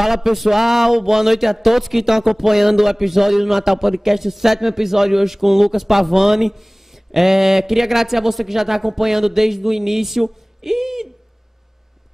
Fala pessoal, boa noite a todos que estão acompanhando o episódio do Natal Podcast, o sétimo episódio hoje com o Lucas Pavani. É, queria agradecer a você que já está acompanhando desde o início e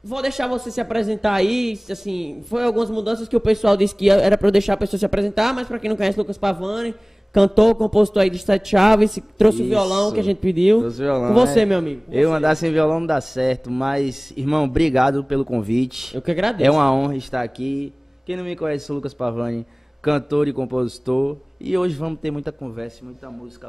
vou deixar você se apresentar aí. Assim, foi algumas mudanças que o pessoal disse que era para eu deixar a pessoa se apresentar, mas para quem não conhece Lucas Pavani, cantor, compositor aí de Sete Chaves, trouxe Isso. o violão que a gente pediu. Trouxe o violão, Com você, né? meu amigo. com Eu você. andar sem violão não dá certo, mas, irmão, obrigado pelo convite. Eu que agradeço. É uma honra estar aqui. Quem não me conhece, sou Lucas Pavani, cantor e compositor. E hoje vamos ter muita conversa, e muita música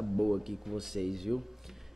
boa aqui com vocês, viu?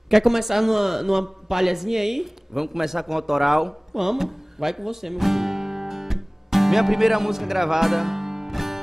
Quer começar numa, numa palhazinha aí? Vamos começar com o autoral. Vamos, vai com você, meu filho. Minha primeira música gravada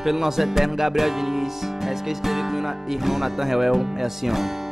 pelo nosso eterno Gabriel Diniz. Essa que eu escrevi com meu irmão Nathan Reuel. É assim, ó.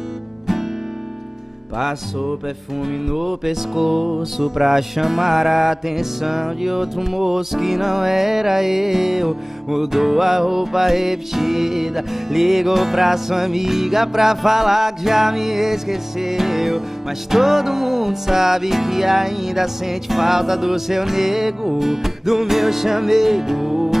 Passou perfume no pescoço pra chamar a atenção de outro moço que não era eu. Mudou a roupa repetida, ligou pra sua amiga pra falar que já me esqueceu. Mas todo mundo sabe que ainda sente falta do seu nego, do meu chamego.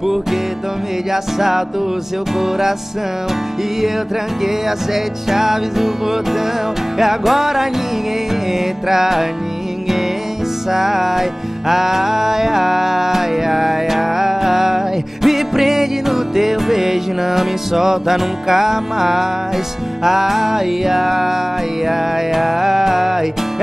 Porque tomei de assalto o seu coração E eu tranquei as sete chaves do portão. E agora ninguém entra, ninguém sai. Ai, ai, ai, ai. Me prende no teu beijo, não me solta nunca mais. Ai, ai, ai, ai. E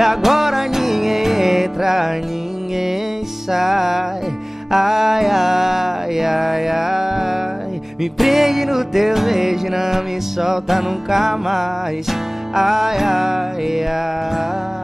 agora ninguém entra, ninguém sai Ai, ai, ai, ai. Me prende no teu beijo, não me solta nunca mais. Ai, ai, ai.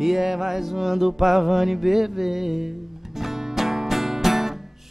E é mais uma do Pavani bebê.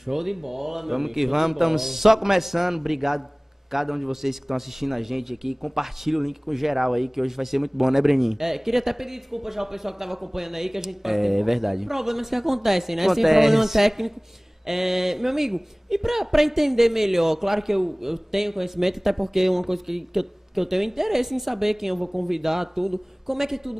Show de bola, meu Vamos amigo, que vamos, estamos só começando. Obrigado cada um de vocês que estão assistindo a gente aqui Compartilha o link com geral aí, que hoje vai ser muito bom, né, Breninho? É, queria até pedir desculpa já ao pessoal que tava acompanhando aí, que a gente É, verdade. problemas que acontecem, né? Sem Acontece. problema técnico. É, meu amigo, e pra entender melhor, claro que eu, eu tenho conhecimento, até porque é uma coisa que, que, eu, que eu tenho interesse em saber quem eu vou convidar, tudo. Como é que tudo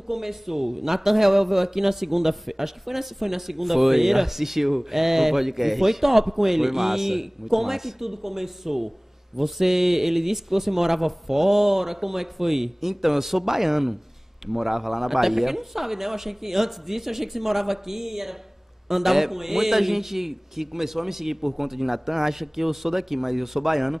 começou? Nathan Reuel veio aqui na segunda-feira, acho que foi na, foi na Foi, segunda-feira. assistiu É, o podcast foi top com ele. Foi massa, e como é massa. que tudo começou? Você, ele disse que você morava fora, como é que foi? Então, eu sou baiano eu Morava lá na Até Bahia quem não sabe, né? Eu achei que antes disso eu achei que você morava aqui, era, andava É, com ele. Muita gente que começou a me seguir por conta de Natan acha que eu sou daqui, mas eu sou baiano.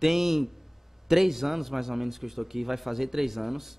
Tem três anos mais ou menos que eu estou aqui, vai fazer três anos.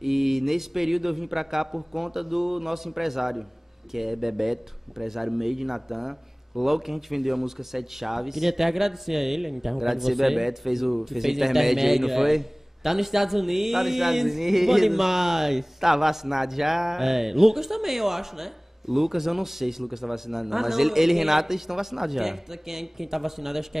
E nesse período eu vim pra cá por conta do nosso empresário, que é Bebeto, empresário meio de Natan. Logo que a gente vendeu a música Sete Chaves. Queria até agradecer a ele, interrompendo Agradecer você. Bebeto, fez o, fez fez o o intermédio, aí, não intermédio, foi? Tá nos Estados Unidos. Tá nos Estados Bom Unidos. demais. Tá vacinado já. É, Lucas também, eu acho, né? Lucas, eu não sei se Lucas tá vacinado não, Ah, mas não, ele, ele e quem- Renata estão vacinados já. Quem, é, tá- quem, é- quem tá vacinado, acho que é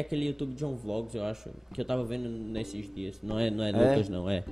aquele YouTube John Vlogs, eu acho. Que eu tava vendo nesses dias. Não é, não é, Lucas, não, é.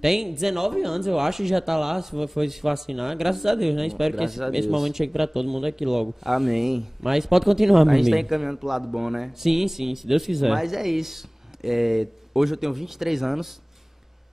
Tem 19 anos, eu acho, já tá lá, se foi- se vacinar. Graças a Deus, né? Espero que graças esse, a esse Deus. momento chegue pra todo mundo aqui logo. Amém. Mas pode continuar, meu A gente tá amigo. encaminhando pro lado bom, né? Sim, sim, se Deus quiser. Mas é isso. É, hoje eu tenho 23 anos.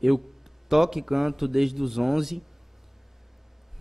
Eu toco e canto desde os 11.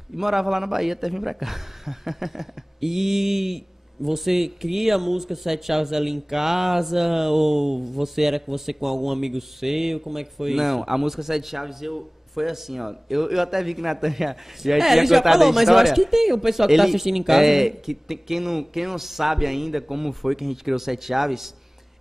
E morava lá na Bahia até vir pra cá. E você cria a música Sete Chaves ali em casa? Ou você era com você com algum amigo seu? Como é que foi Não, isso? a música Sete Chaves eu foi assim, ó. Eu, eu até vi que Natan já, já É, tinha ele já contado falou, mas eu acho que tem o pessoal que tá assistindo em casa. é, né? que tem- quem, não, quem não sabe ainda como foi que a gente criou Sete Chaves,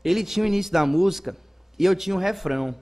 ele tinha o início da música e eu tinha o refrão.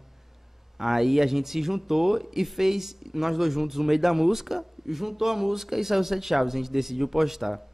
Aí a gente se juntou e fez nós dois juntos no meio da música, juntou a música e saiu Sete Chaves. A gente decidiu postar.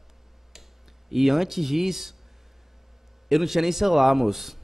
E antes disso, eu não tinha nem celular, moço.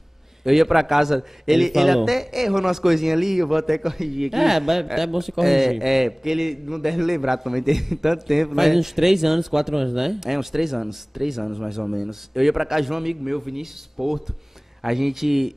Eu ia pra casa. Ele, Ele ele, até errou umas coisinhas ali, eu vou até corrigir aqui. É, mas é bom se corrigir. É, é, porque ele não deve lembrar também, tem tanto tempo, Faz né? uns 3 anos, 4 anos, né? É, uns três anos, três anos mais ou menos. Eu ia pra casa de um amigo meu, Vinícius Porto. A gente.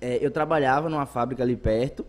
é, eu trabalhava numa fábrica ali perto.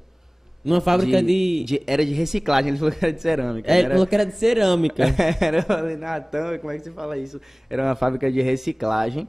Numa fábrica de. de- Era de reciclagem, ele falou que era de cerâmica. É, ele era, falou que era de cerâmica. era, eu falei, Natan, como é que você fala isso? Era uma fábrica de reciclagem.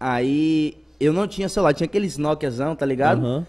Aí eu não tinha celular, tinha aqueles Nokiazão, tá ligado? Aham.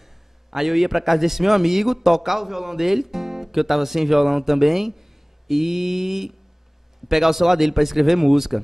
Aí eu ia pra casa desse meu amigo, tocar o violão dele, que eu tava sem violão também, e pegar o celular dele pra escrever música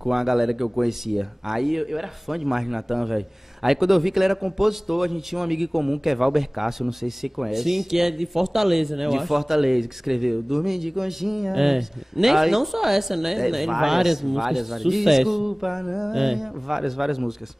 com a galera que eu conhecia. Aí eu, eu era fã demais de Natan, velho. Aí quando eu vi que ele era compositor, a gente tinha um amigo em comum que é Valber Cássio, não sei se você conhece. Sim, que é de Fortaleza, né? De acho. Fortaleza, que escreveu Dormir de conchinha. É. Nem, Aí- não só essa, né? É, Né, várias, músicas. várias, várias. Sucesso. Desculpa, não. É. Várias, várias músicas.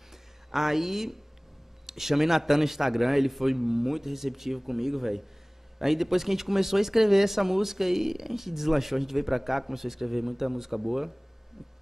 Aí chamei Natan no Instagram, ele foi muito receptivo comigo, velho. Aí depois que a gente começou a escrever essa música aí, a gente deslanchou, a gente veio pra cá, começou a escrever muita música boa.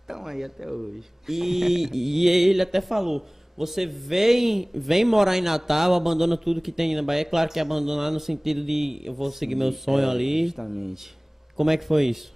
Então aí até hoje. E, e ele até falou: você vem, vem morar em Natal, abandona tudo que tem na Bahia. É claro que abandonar no sentido de eu vou seguir meu sonho É, ali. Justamente. Como é que foi isso?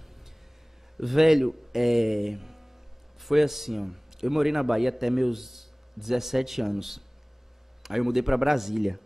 Velho, é. Foi assim, ó. Eu morei na Bahia até meus 17 anos. Aí eu mudei pra Brasília.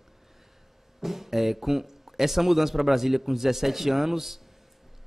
É, com essa mudança pra Brasília com 17 anos,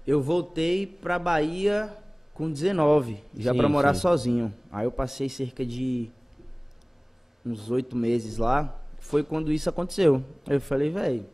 eu voltei pra Bahia com 19, já pra morar sim. sozinho. Aí eu passei cerca de uns oito meses lá. Foi quando isso aconteceu. Aí eu falei, velho,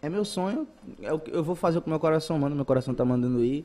é meu sonho, é o que eu vou fazer o que meu coração manda, meu coração tá mandando ir.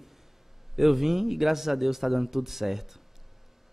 Eu vim e graças a Deus tá dando tudo certo.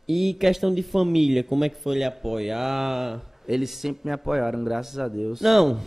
E questão de família, como é que foi lhe apoiar? Eles sempre me apoiaram, graças a Deus. Não,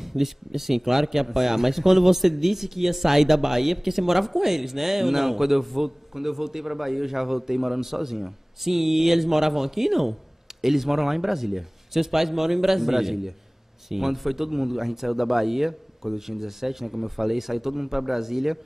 assim, claro que ia apoiar, mas quando você disse que ia sair da Bahia, porque você morava com eles, né? ou não, Quando, eu vol... quando eu voltei pra Bahia, eu já voltei morando sozinho. Sim, e eles moravam aqui, não? Eles moram lá em Brasília. Seus pais moram em Em Brasília. Brasília. Sim. Quando foi todo mundo, a gente saiu da Bahia, quando eu tinha 17, né, como eu falei, saiu todo mundo pra Brasília.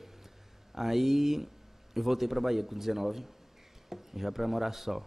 Aí eu voltei pra Bahia com 19, já pra morar só.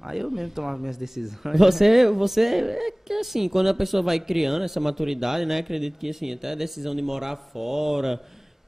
Aí eu mesmo tomava minhas decisões. Você, você é que assim, quando a pessoa vai criando essa maturidade, né? Acredito que assim, até a decisão de morar fora,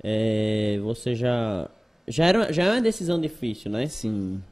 é, você já já era já é uma decisão difícil, né? Sim.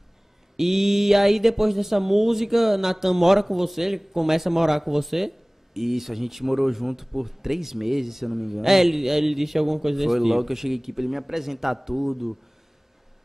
E aí depois dessa música, Natan mora com você, ele começa a morar com você? Isso, a gente morou junto por três meses, se eu não me engano. É, ele, ele disse alguma coisa desse Foi tipo. logo que eu cheguei aqui pra ele me apresentar tudo.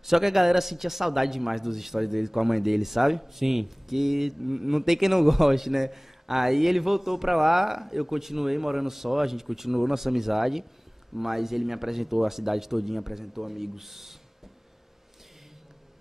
Só que a galera sentia saudade demais dos stories dele com a mãe dele, sabe? Sim. Que não tem quem não goste, né? Aí ele voltou pra lá, eu continuei morando só, a gente continuou nossa amizade, mas ele me apresentou a cidade todinha, apresentou amigos.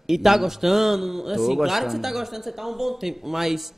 E tá gostando? Assim, claro que você tá gostando, você tá há um bom tempo, mas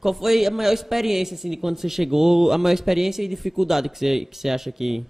qual foi a maior experiência, assim, de quando você chegou, a maior experiência e dificuldade que você, que você acha que...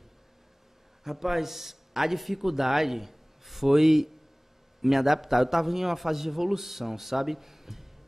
Rapaz, a dificuldade foi me adaptar. Eu tava em uma fase de evolução, sabe?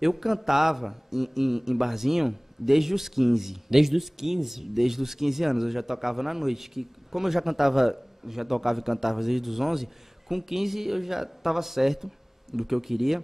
Eu cantava em, em, em barzinho desde os 15. Desde os 15. Desde os 15 anos eu já tocava na noite. Que, como eu já cantava, já tocava e cantava desde os 11, com 15 eu já estava certo do que eu queria.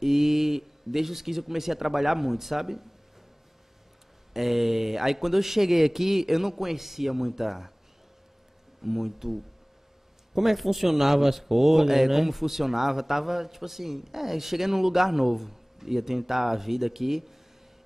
E desde os 15 eu comecei a trabalhar muito, sabe? É, aí quando eu cheguei aqui, eu não conhecia muita. Muito. Como é que funcionava as coisas, é, né? Como funcionava. Tava, tipo assim, é, cheguei num lugar novo. Ia tentar a vida aqui.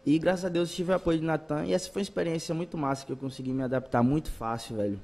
E graças a Deus tive o apoio de Natan. E essa foi uma experiência muito massa que eu consegui me adaptar muito fácil, velho.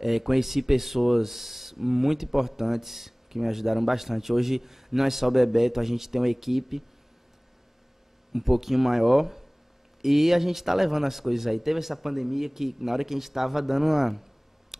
É, conheci pessoas muito importantes que me ajudaram bastante. Hoje não é só o Bebeto, a gente tem uma equipe um pouquinho maior. E a gente tá levando as coisas aí. Teve essa pandemia que na hora que a gente tava dando uma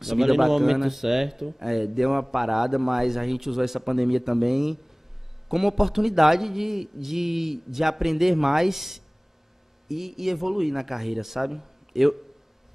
subida ali no bacana. momento certo. É, deu uma parada, mas a gente usou essa pandemia também como oportunidade de, de, de aprender mais e, e evoluir na carreira, sabe? Eu,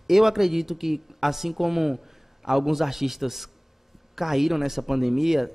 eu acredito que, assim como alguns artistas caíram nessa pandemia,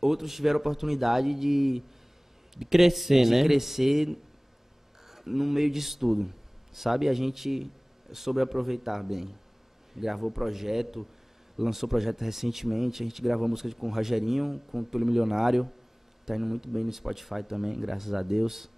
outros tiveram oportunidade de, De crescer, de né? crescer no meio disso tudo, sabe? A gente soube aproveitar bem. Gravou projeto, lançou projeto recentemente. A gente gravou música com o Rogerinho, com o Túlio Milionário. Tá indo muito bem no Spotify também, graças a Deus.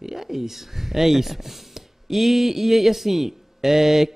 E é isso. É isso. E, e assim, é,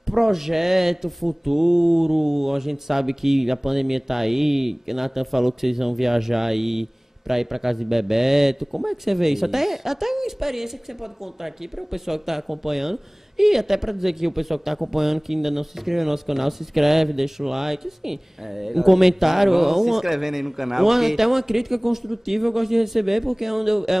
projeto futuro, a gente sabe que a pandemia tá aí, que Nathan falou que vocês vão viajar aí pra ir pra casa de Bebeto. Como é que você vê isso? Até, até uma experiência que você pode contar aqui para o pessoal que tá acompanhando. E até pra dizer que o pessoal que tá acompanhando, que ainda não se inscreveu no nosso canal, se inscreve, deixa o like, assim. É, um comentário, vão se uma, inscrevendo aí no canal. uma- porque- até uma crítica construtiva eu gosto de receber, porque é onde eu, é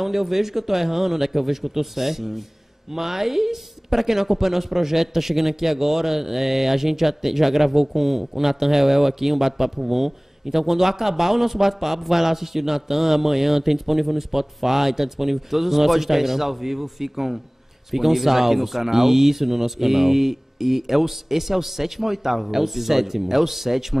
onde eu vejo que eu tô errando, onde é que eu vejo que eu tô certo. Sim. Mas para quem não acompanha nosso projeto, tá chegando aqui agora, é, a gente já, te, já gravou com, com o Nathan Reuel aqui, um bate-papo bom. Então, quando acabar o nosso bate-papo, vai lá assistir o Natan amanhã. Tem disponível no Spotify, tá disponível Todos os no nosso podcasts Instagram. ao vivo ficam Ficam disponíveis aqui no salvos. canal. Isso, no nosso canal. E, e é o, esse é o sétimo ou oitavo É o episódio? sétimo. É o sétimo,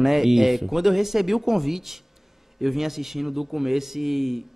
né? É, Isso. quando eu recebi o convite, eu vim assistindo do começo e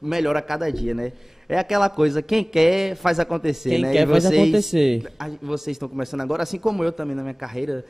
melhora a cada dia, né? É aquela coisa, quem quer faz acontecer, Quem né? quer E faz vocês- acontecer. a- vocês estão começando agora, assim como eu também na minha carreira.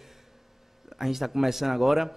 A gente está começando agora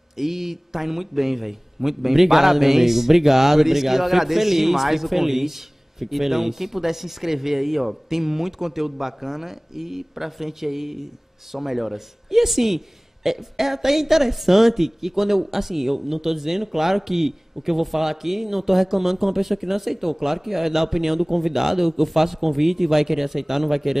e tá indo muito bem, velho. Muito bem. Obrigado, Parabéns. Obrigado, Por isso obrigado. que eu agradeço feliz, demais o feliz. convite. Fico então, feliz. quem puder se inscrever aí, ó, tem muito conteúdo bacana e pra frente aí só melhoras. E assim, é, é até interessante que quando eu, assim, eu não tô dizendo, claro que o que eu vou falar aqui, não tô reclamando com uma pessoa que não aceitou. Claro que é da opinião do convidado, eu, eu faço o convite e vai querer aceitar, não vai querer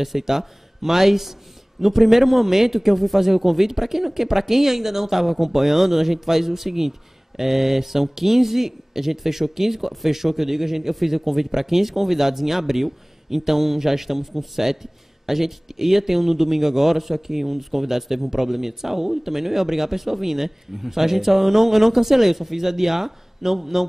aceitar, mas no primeiro momento que eu fui fazer o convite, para quem, não- que- pra quem ainda não estava acompanhando, a gente faz o seguinte, é, são 15, a gente fechou 15, co- fechou que eu digo, a gente, eu fiz o convite para 15 convidados em abril, então já estamos com 7. A gente ia ter um no domingo agora, só que um dos convidados teve um probleminha de saúde, também não ia obrigar a pessoa a vir, né? Só a gente só, eu não, eu não cancelei, eu só fiz adiar, não, não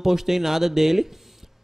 postei nada dele.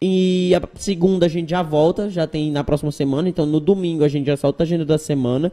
E a segunda a gente já volta, já tem na próxima semana, então no domingo a gente já solta a agenda da semana.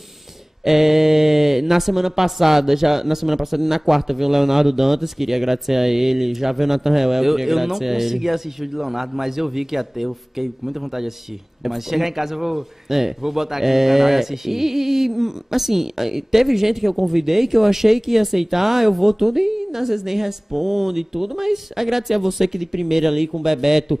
É, na semana passada, já na semana passada na quarta veio o Leonardo Dantas, queria agradecer a ele, já veio o Nathan Reuel, Eu, queria eu não agradecer a ele. consegui assistir o de Leonardo, mas eu vi que ia ter, eu fiquei com muita vontade de assistir. Mas se chegar em casa eu vou, É. vou botar aqui no canal e É, assistir. e, e, assim, teve gente que eu convidei que eu achei que ia aceitar, eu vou tudo e às vezes nem responde e tudo, mas agradecer a você que de primeira ali com o Bebeto,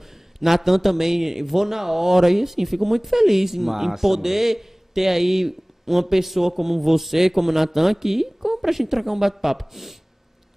Natan também, vou na hora e assim, fico muito feliz em, em Massa, poder ter aí uma pessoa como você, como Natan aqui, como pra gente trocar um bate-papo.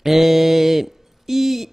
É, e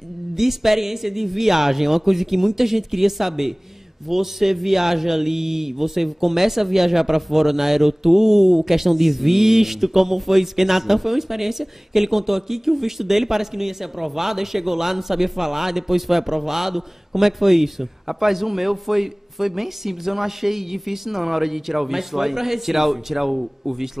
de experiência de viagem, é uma coisa que muita gente queria saber. Você viaja ali, você começa a viajar para fora na Aerotour, questão de visto, como foi isso? Porque Natan foi uma experiência que ele contou aqui que o visto dele parece que não ia ser aprovado, aí chegou lá, não sabia falar, depois foi aprovado. Como é que foi isso? Rapaz, o meu foi, foi bem simples. Eu não achei difícil não na hora de tirar o Mas visto foi lá. pra em, Recife? tirar o, tirar o, o visto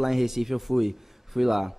lá em Recife, eu fui, fui lá.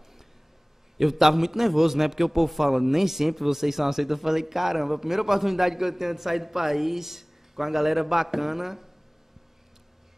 Eu tava muito nervoso, né? Porque o povo fala, nem sempre vocês são aceitos. Eu falei, caramba, a primeira oportunidade que eu tenho de sair do país com a galera bacana.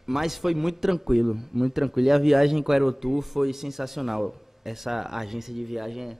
Mas foi muito tranquilo, muito tranquilo. E a viagem com a Aerotour foi sensacional. Essa agência de viagem é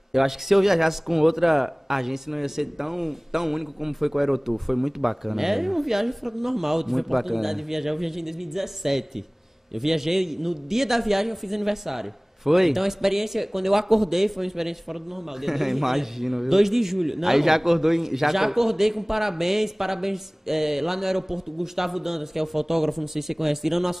eu acho que se eu viajasse com outra agência não ia ser tão, tão único como foi com a Aerotour. Foi muito bacana. É uma viagem fora do normal. Eu tive Muito a oportunidade bacana. de viajar, eu viajei em 2017. Eu viajei, no dia da viagem eu fiz aniversário. Foi? Então a experiência, quando eu acordei, foi uma experiência fora do normal. Dia dois de- Imagino, viu? 2 de julho. Não, Aí já acordou em. Já, já, acor- acordei com parabéns, parabéns é, lá no aeroporto Gustavo Dantas, que é o fotógrafo, não sei se você conhece, tirando umas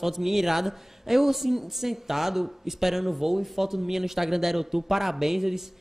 fotos minha irada. Aí eu assim, sentado, esperando o voo e foto minha no Instagram da Aerotour, parabéns. Eu disse,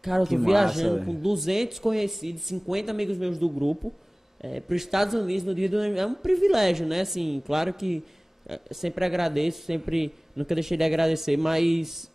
cara, eu tô Que massa, viajando velho. com 200 conhecidos, 50 amigos meus do grupo, é, para os Estados Unidos no dia do É um privilégio, né? Assim, claro que é, sempre agradeço, sempre, nunca deixei de agradecer, mas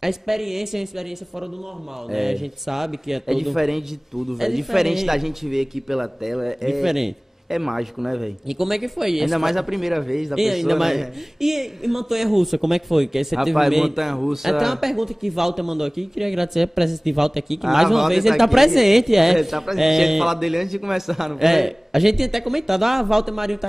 a experiência é uma experiência fora do normal, né? É. A gente sabe que é É todo... diferente de tudo, velho. diferente. diferente da gente ver aqui pela tela. É, diferente. É mágico, né, velho? E como é que foi isso? Ainda mais a primeira vez da e, pessoa, ainda mais... né? e, e montanha russa, como é que foi? Que você Rapaz, teve meio... montanha russa. Até uma pergunta que Walter mandou aqui, queria agradecer a presença de Walter aqui, que Ah, mais uma Walter vez ele tá aqui. presente, é. Ele tá presente. É, Tinha que falar dele antes de começar, não foi? é, a gente tinha até comentado, ah, Walter Marinho tá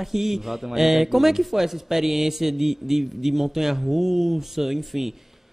aqui. Walter Marinho É, tá aqui. Como é que foi essa experiência de, de, de montanha russa, enfim.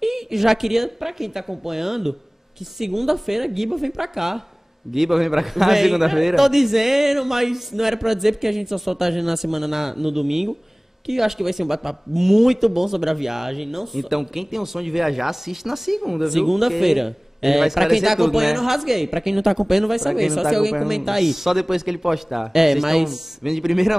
E já queria, pra quem tá acompanhando, que segunda-feira Guiba vem pra cá. Giba vem pra cá segunda-feira. Tô dizendo, mas não era pra dizer porque a gente só solta a agenda na semana na- no domingo. Que eu acho que vai ser um bate-papo muito bom sobre a viagem. Não só. Então, quem tem o sonho de viajar, assiste na segunda, viu? Segunda-feira. É, pra quem tá tudo, acompanhando, né? rasguei. Pra quem não tá acompanhando, vai Pra saber. Só tá se alguém comentar aí. Só depois que ele postar. É, Vocês mas- vendo de primeira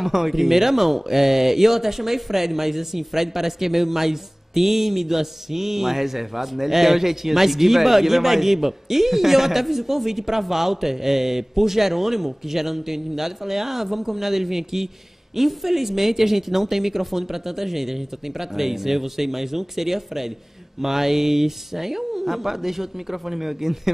mão aqui. Primeira mão. É, e eu até chamei Fred, mas assim, Fred parece que é meio mais tímido, assim. Mais reservado, né? Ele É, tem um jeitinho mas assim. Giba, Giba, Giba, é mais- Giba. E eu até fiz o convite pra Walter, é, por Jerônimo, que Jerônimo tem intimidade, eu falei, ah, vamos combinar dele vir aqui. Infelizmente, a gente não tem microfone pra tanta gente, a gente só tem pra três. né? Eu, você e mais um, que seria Fred. Mas aí é um... Rapaz, deixa outro microfone meu aqui, não tem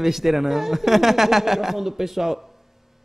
besteira não. É, o microfone do pessoal.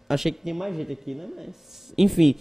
Achei que tinha mais gente aqui, né? Mas. Enfim.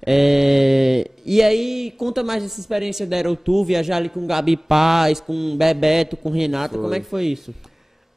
É, e aí, conta mais dessa experiência da Aerotour, viajar ali com Gabi Paz, com Bebeto, com Renata, Foi. como é que foi isso?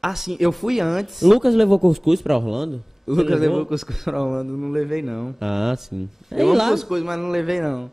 Assim, eu fui antes. Lucas levou cuscuz pra Orlando? O Lucas levou cuscuz pra Orlando, não levei não. Ah, sim. Eu amo lá, cuscuz, mas não levei não.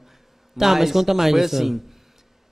Tá, mas conta mais Foi disso. assim,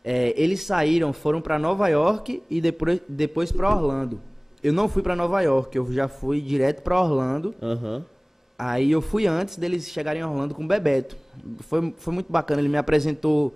é, eles saíram, foram pra Nova York e depois, depois pra Orlando. Eu não fui pra Nova York, eu já fui direto pra Orlando. Aham. Aí eu fui antes deles chegarem em Orlando com o Bebeto. Foi, foi muito bacana, ele me apresentou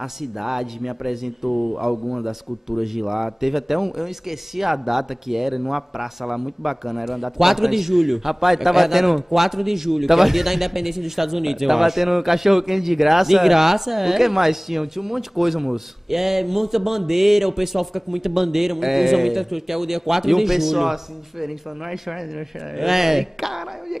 a cidade, me apresentou algumas das culturas de lá. Teve até um, eu esqueci a data que era, numa praça lá muito bacana, era uma data 4 de bastante- julho. Rapaz, É- tava é tendo 4 de julho, Tava- que é o dia da independência dos Estados Unidos, eu tava acho. tendo cachorro quente de graça. De graça, é. O que mais tinha? Tinha um monte de coisa, moço. É, muita bandeira, o pessoal fica com muita bandeira, muito, É. usa muita coisa, que é o dia 4 E de um pessoal julho. assim, diferente, falando, não é é É. caralho, onde é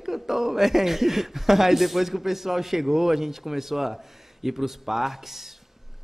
que eu tô, velho? Aí depois que o pessoal chegou, a gente começou a ir pros parques.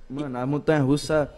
Mano, a montanha russa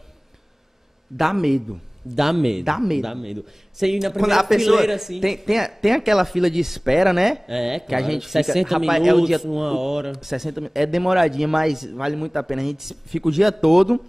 dá medo. Dá medo. Dá medo. Dá medo. Você ir na primeira pessoa fileira, assim. tem, tem, tem aquela fila de espera, né? É, que a claro, gente fica- 60 rapaz, é o minutos, dia- uma hora. 60 minutos. É demoradinha, mas vale muito a pena. A gente fica o dia todo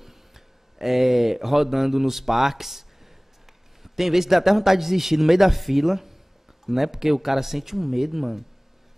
é, rodando nos parques. Tem vezes que dá até vontade de desistir no meio da fila, né? Porque o cara sente um medo, mano.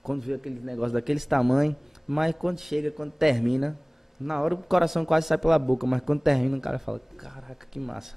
Quando vê aquele negócio daqueles tamanhos. Mas quando chega, quando termina, na hora o coração quase sai pela boca. Mas quando termina, o cara fala: Caraca, que massa.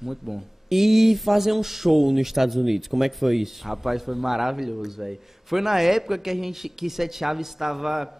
Muito bom. E fazer um show nos Estados Unidos, como é que foi isso? Rapaz, foi maravilhoso, velho. Foi na época que a gente, que Sete Chaves estava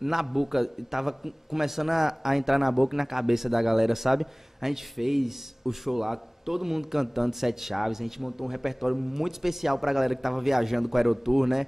na boca, estava com- começando a, a entrar na boca e na cabeça da galera, sabe? A gente fez o show lá, todo mundo cantando Sete Chaves, a gente montou um repertório muito especial pra galera que tava viajando com a Aerotour, né?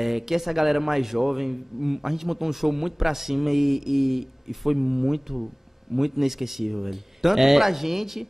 É, que essa galera mais jovem, hum, a gente montou um show muito pra cima e, e, e foi muito, muito inesquecível, velho. Tanto É. pra gente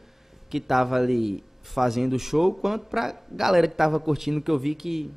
que tava ali fazendo o show, quanto pra galera que tava curtindo, que eu vi que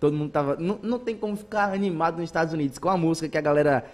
todo mundo tava. Não, não tem como ficar animado nos Estados Unidos com a música que a galera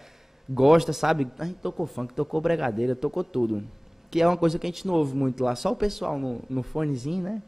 gosta, sabe? A gente tocou funk, tocou bregadeira, tocou tudo. Que é uma coisa que a gente não ouve muito lá, só o pessoal no, no fonezinho, né?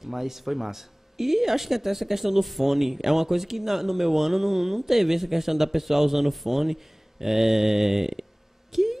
Mas foi massa. E acho que até essa questão do fone é uma coisa que na- no meu ano não, não teve essa questão da pessoa usando fone. é, que,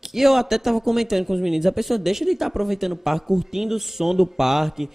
que eu até tava comentando com os meninos. A pessoa deixa de estar aproveitando o parque, curtindo o som do parque,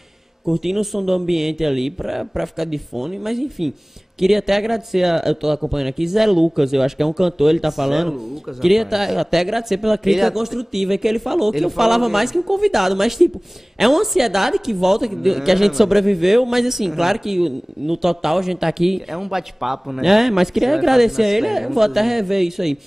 curtindo o som do ambiente ali pra, pra ficar de fone. Mas enfim, queria até agradecer. A, eu tô acompanhando aqui Zé Lucas, eu acho que é um cantor, ele tá Zé falando. Lucas, queria tá- até agradecer pela crítica Ele- construtiva que ele falou, que ele eu falou falava que- mais que o convidado, mas tipo, é uma ansiedade que volta, que, que a gente Não, sobreviveu, mas assim, claro que no total a gente tá aqui. É um bate-papo, né? É, mas queria Você agradecer a ele, eu vou até rever isso aí.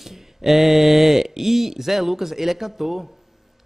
É, e Zé Lucas, ele é cantor.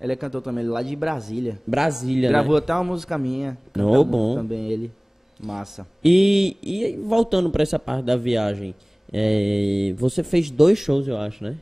Ele é cantor também, ele é lá de Brasília. Brasília, Gravou né? até uma música minha. Muito bom. Também ele. Massa. E, e voltando pra essa parte da viagem, é, você fez dois shows, eu acho, né?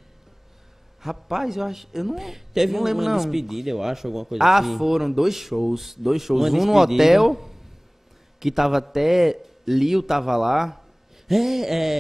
Rapaz, eu acho. Eu não. Teve não lembro, uma não. despedida, eu acho, alguma coisa Ah, assim. foram dois shows. Dois shows. Uma um no despedida. hotel, que tava até. Lio tava lá. É,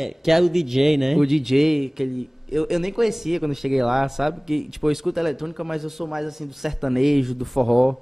é, que é o DJ, né? O DJ, aquele. Eu, eu nem conhecia quando eu cheguei lá, sabe? Que, tipo, eu escuto eletrônica, mas eu sou mais assim do sertanejo, do forró,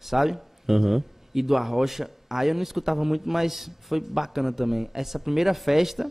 sabe? Aham. E do arrocha. Aí eu não escutava muito, mas foi bacana também. Essa primeira festa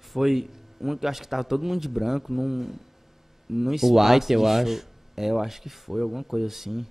foi uma que eu acho que tava todo mundo de branco, num. num espaço White, eu de acho. show. É, eu acho que foi, alguma coisa assim.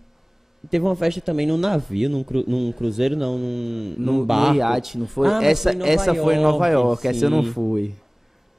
Teve uma festa também num navio, num, cru- num cruzeiro, não, num, No, num no barco. iate, não foi? Ah, essa foi em Nova essa foi em Nova York, York, essa eu não sim. fui.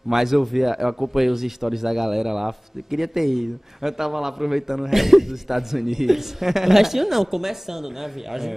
Mas eu vi, eu acompanhei os stories da galera lá. Eu queria ter ido. Eu tava lá aproveitando o resto dos Estados Unidos. O restinho não, começando, né, a viagem.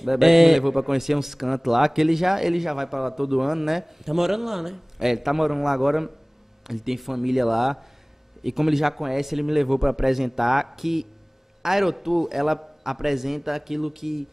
O Bebeto É. me levou pra conhecer uns cantos lá, que ele já, ele já vai pra lá todo ano, né? Tá morando lá, né? É, ele tá morando lá agora, ele tem família lá. E como ele já conhece, ele me levou pra apresentar que a Aerotour, ela apresenta aquilo que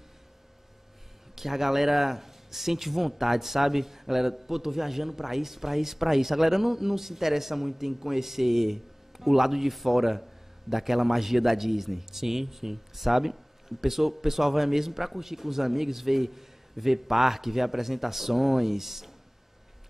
que a galera sente vontade, sabe? A galera, pô, tô viajando pra isso, pra isso, pra isso. A galera não, não se interessa muito em conhecer o lado de fora daquela magia da Disney Sim, sim. sabe? O pessoal, o pessoal vai mesmo pra curtir com os amigos, ver, ver parque, ver apresentações.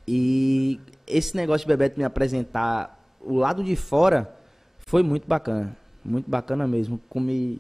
E esse negócio de Bebeto me apresentar o lado de fora foi muito bacana. Muito bacana mesmo. Comi.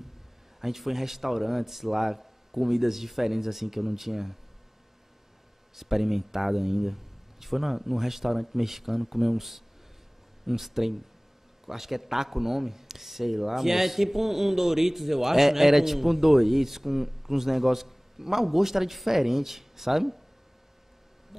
A gente foi em restaurantes lá, comidas diferentes assim que eu não tinha experimentado ainda. gente foi na, num restaurante mexicano comer uns, uns trem. Acho que é taco o nome. Sei lá, Que é moço. tipo um, um Doritos, eu acho, É, né? Era com- tipo um Doritos com, com uns negócios. Mas o gosto era diferente, sabe?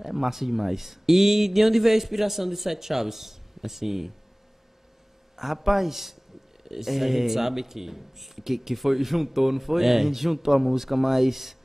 É massa demais. E de onde veio a inspiração de Sete Chaves? Assim, Rapaz, isso a É. gente sabe que... que, que foi, juntou, não foi? É. A gente juntou a música, mas.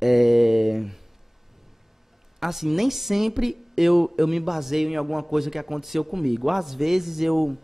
É. Assim, nem sempre eu, eu me baseio em alguma coisa que aconteceu comigo. Às vezes eu.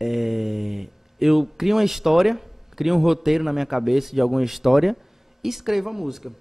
É, eu crio uma história, crio um roteiro na minha cabeça de alguma história e escrevo a música.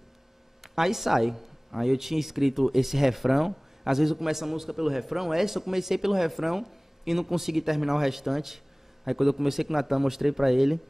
Aí sai. Aí eu tinha escrito esse refrão. Às vezes eu começo a música pelo refrão. Essa eu comecei pelo refrão e não consegui terminar o restante. Aí quando eu comecei com o Natan, mostrei pra ele.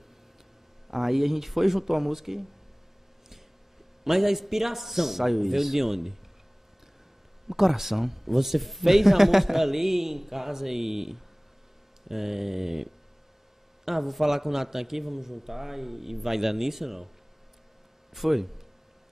Aí a gente foi, juntou a música e. Mas a inspiração Saiu veio isso. de onde? No coração. Você fez a música ali em casa e. é, Ah, vou falar com o Natan aqui, vamos juntar e, e vai dar nisso ou não? Foi.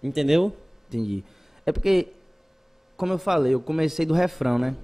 Entendeu? Entendi. É porque, como eu falei, eu comecei do refrão, né?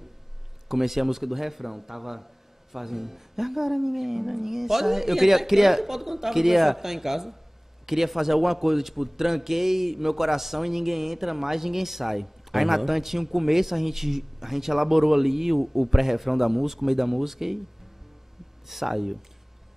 Comecei a música do refrão. Tava fazendo. "E Agora ninguém ninguém sai. Eu ir, queria, até queria, canta, pode contar queria- tá em casa. Queria fazer alguma coisa, tipo, tranquei meu coração e ninguém entra mais, ninguém sai. Aí Aham. Natan tinha um começo, a gente, a gente elaborou ali o, o pré-refrão da música, o meio da música e saiu.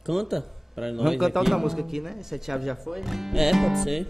Canta pra nós. Vamos cantar aqui. outra música aqui, né? Sete Chaves já foi? É, pode ser.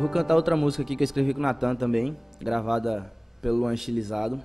Vou cantar outra música aqui que eu escrevi com o Natan também, gravada pelo Luan Estilizado.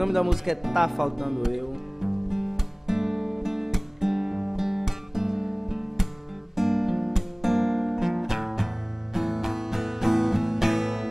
Nome da música é Tá Faltando Eu.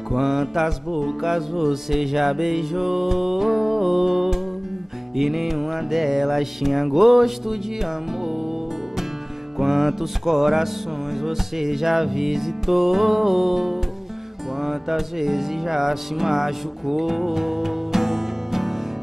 Quantas bocas você já beijou e nenhuma delas tinha gosto de amor? Quantos corações você já visitou? Quantas vezes já se machucou?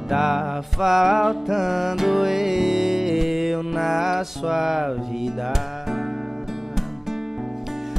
Tá faltando eu na sua vida.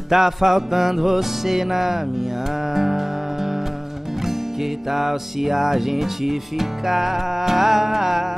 Tá faltando você na minha. Que tal se a gente ficar?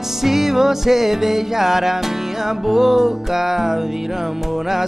Se você beijar a minha boca, vira amor na.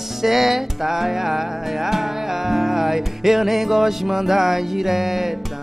Ai, ai, ai, ai. Eu nem gosto de mandar direta,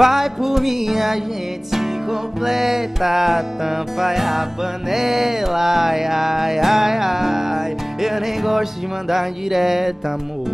Vai por mim, a gente se completa. Tampa é a panela. Ai, ai, ai, ai. Eu nem gosto de mandar direta, amor.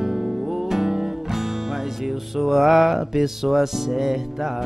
Mas eu sou a pessoa certa.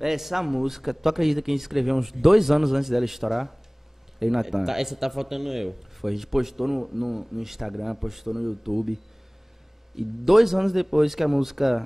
Essa música, tu acredita que a gente escreveu uns dois anos antes dela estourar? Ei, Natan. Tá, essa tá faltando eu. Foi, a gente postou no, no, no Instagram, postou no YouTube. E dois anos depois que a música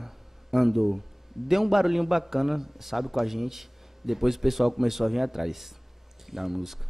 andou, deu um barulhinho bacana, sabe, com a gente. Depois o pessoal começou a vir atrás da música.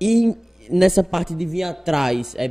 E nessa parte de vir atrás, é,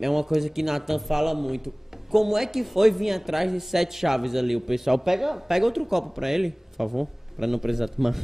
é uma coisa que Nathan fala muito. Como é que foi vir atrás de sete chaves ali? O pessoal pega, pega outro copo pra ele, por favor, pra não precisar tomar.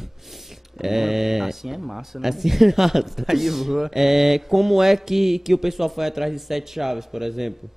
É, Assim é massa, né? assim, Aí voa. é, como é que, que o pessoal foi atrás de sete chaves, por exemplo?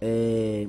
É,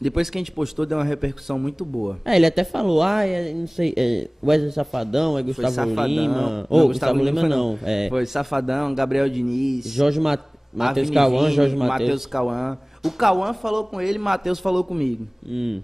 depois que a gente postou, deu uma repercussão muito boa. É, ele até falou, ah, é, não sei, é, Wesley Safadão, é Gustavo Safadão. Lima. Ou Gustavo Gustavo Lima Lima foi não, é Foi Safadão, Gabriel Diniz. Jorge Ma Matheus Cauã, Jorge Matheus Matheus. Cauã. O Cauã falou com ele, Matheus falou comigo. Hum.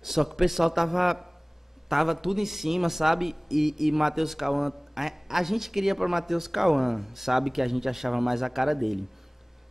Só que o pessoal tava tava tudo em cima, sabe? E, e Matheus Cauã, a, a gente queria para Matheus Cauã, sabe que a gente achava mais a cara dele.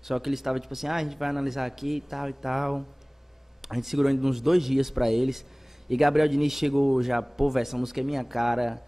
Só que ele estava tipo assim, ah, a gente vai analisar aqui e tal e tal. A gente segurou ainda uns dois dias para eles. E Gabriel Diniz chegou já, pô, velho, essa música é minha cara.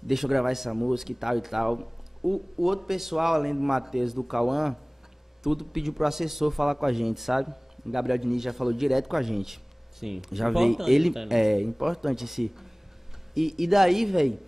Deixa eu gravar essa música e tal e tal. O, o outro pessoal, além do Matheus do Cauã, tudo pediu pro assessor falar com a gente, sabe? O Gabriel Diniz já falou direto com a gente. Sim. Já Importante veio ele até, né? é importante esse E, e daí, velho,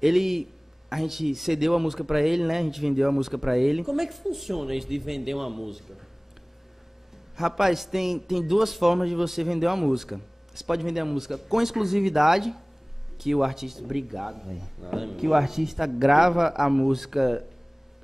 ele. A gente cedeu a música pra ele, né? A gente vendeu a música pra ele. Como é que funciona isso de vender uma música? Rapaz, tem, tem duas formas de você vender uma música. Você pode vender a música com exclusividade, que o artista. Obrigado, velho. Que o artista grava a música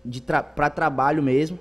de tra pra trabalho mesmo.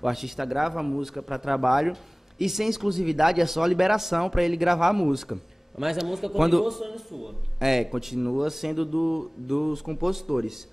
O artista grava a música pra trabalho. E sem exclusividade é só liberação pra ele gravar a música. Mas a música Quando- continua sendo sua. É, continua sendo do, dos compositores.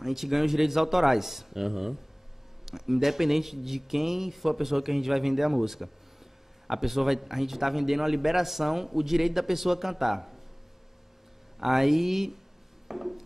A gente ganha os direitos autorais. Aham. Independente de quem for a pessoa que a gente vai vender a música. A pessoa vai. A gente tá vendendo a liberação, o direito da pessoa cantar. Aí,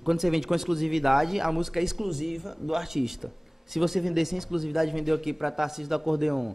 quando você vende com exclusividade, a música é exclusiva do artista. Se você vender sem exclusividade, vendeu aqui para Tarcísio do Acordeon.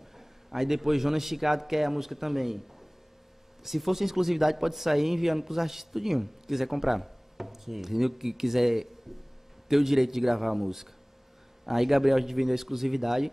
Aí depois Jonas Esticado quer a música também. Se for sem exclusividade, pode sair enviando pros artistas tudinho, que quiser comprar. Sim. Entendeu? Que quiser ter o direito de gravar a música. Aí Gabriel a gente vendeu a exclusividade.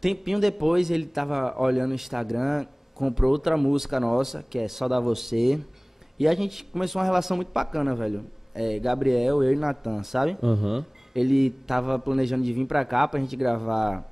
Tempinho depois ele tava olhando o Instagram, comprou outra música nossa, que é Só da Você. E a gente começou uma relação muito bacana, velho. É, Gabriel, eu e Natan, sabe? Aham. Ele tava planejando de vir pra cá pra gente gravar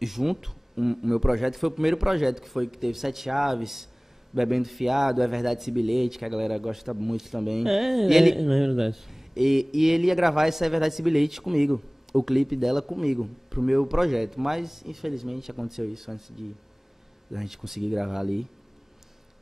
junto um- o meu projeto, que foi o primeiro projeto que foi que teve Sete Chaves, Bebendo Fiado, É Verdade Esse Bilhete, que a galera gosta muito também. É, e, é, ele, na verdade. e, e ele ia gravar essa É Verdade Esse Bilhete comigo, o clipe dela comigo, pro meu projeto. Mas, infelizmente, aconteceu isso antes de a gente conseguir gravar ali.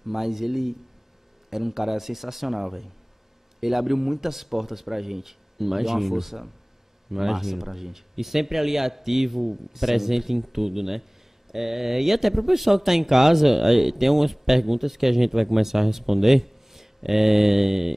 Mas ele era um cara sensacional, velho. Ele abriu muitas portas pra gente. Deu uma Imagino. força massa Imagino. pra gente. E sempre ali ativo, presente em tudo, né? É, e até pro pessoal que tá em casa, tem algumas perguntas que a gente vai começar a responder. É,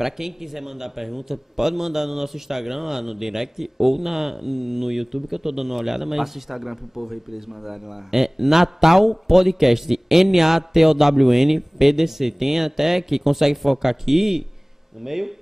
para quem quiser mandar pergunta, pode mandar no nosso Instagram, lá no direct, ou na, no YouTube, que eu tô dando uma olhada, mas Passa o Instagram pro povo aí pra eles mandarem lá. é Natal Podcast, N-A-T-O-W-N, PDC. Tem até que consegue focar aqui no meio.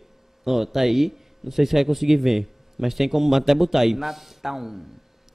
Ó, tá aí. Não sei se vai conseguir ver, mas tem como até botar aí. Natal.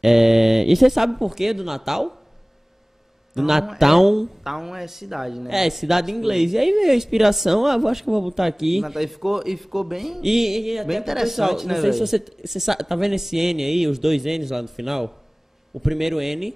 É, e você sabe por que do Natal? Do Town Natal. Town é cidade, né? É, cidade em inglês. E aí veio a inspiração, ah, acho que eu vou botar aqui. Natal, e, ficou, e ficou bem. E, e Bem interessante, pessoal, né, Não sei se velho? você, você tá vendo esse N aí, os dois N's lá no final? O primeiro N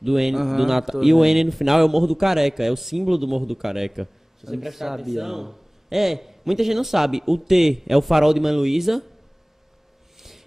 do N Aham, do Natal. E o. N no final é o Morro do Careca, é o símbolo do Morro do Careca. Se você prestar sabia, atenção. não. É, muita gente não sabe. O T é o farol de Mãe Luísa.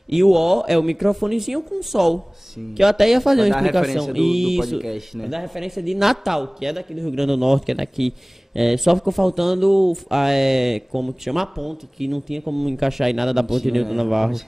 E o O é o microfonezinho com sol. Sim. Que eu até ia fazer Pra uma a explicação. do- do Isso. podcast, né? Dar referência de Natal, que é daqui do Rio Grande do Norte, que é daqui. É, só ficou faltando, ah, é, como que chama? A ponte, que não tinha como encaixar aí nada da ponte Newton é, Navarro.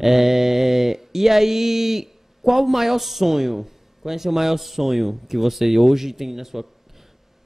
É, e aí, qual o maior sonho? Qual é o seu maior sonho que você hoje tem na sua,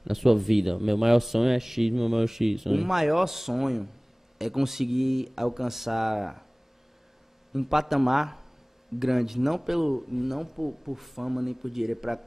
na sua vida? Meu maior sonho é X, meu maior X. O sonho. maior sonho é conseguir alcançar um patamar grande, não pelo não por, por fama nem por dinheiro, é para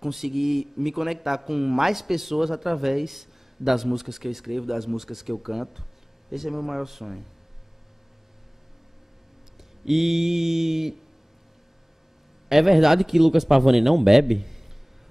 conseguir me conectar com mais pessoas através das músicas que eu escrevo, das músicas que eu canto. Esse é meu maior sonho. E é verdade que Lucas Pavani não bebe?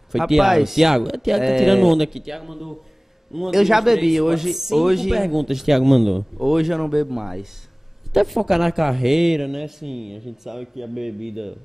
Foi Rapaz, Tiago. Tiago, é, Tiago tá é- tirando onda aqui. Tiago mandou. Uma, Eu já duas, bebi, três, hoje- quatro, hoje- perguntas Tiago mandou. Hoje eu não bebo mais. Até focar na carreira, né? Assim, a gente sabe que a bebida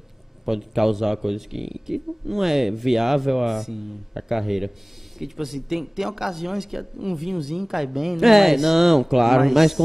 pode causar coisas que, que não é viável a, Sim. a carreira. Porque, tipo assim, tem, tem ocasiões que um vinhozinho cai bem, né? É, Mas- não, claro, mas bebendo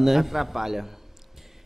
né? Atrapalha.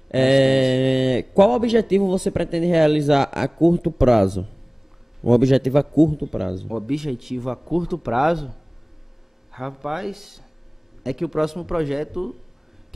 É, qual objetivo você pretende realizar a curto prazo? Um objetivo a curto prazo. O objetivo a curto prazo, rapaz, é que o próximo projeto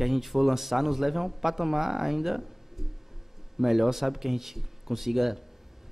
que a gente for lançar nos leve a um patamar ainda melhor, sabe? Que a gente consiga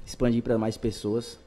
expandir para mais pessoas.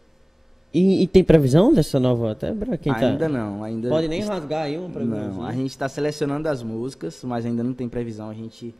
E, e tem previsão dessa nova? Até pra quem tá. ainda não, ainda Pode nem rasgar aí uma previsão. Não, a gente está selecionando as músicas, mas ainda não tem previsão. A gente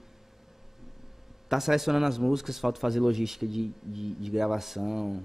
tá selecionando as músicas, falta fazer logística de, de, de gravação,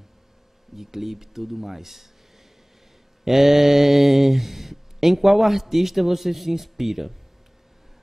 de clipe, tudo mais. É... Em qual artista você se inspira?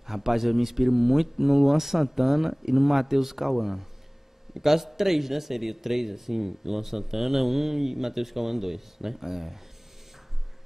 Rapaz, eu me inspiro muito no Luan Santana e no Matheus Cauã. No caso, três, né? Seria três, assim, Luan Santana, um e Matheus Cauã, dois, né? É.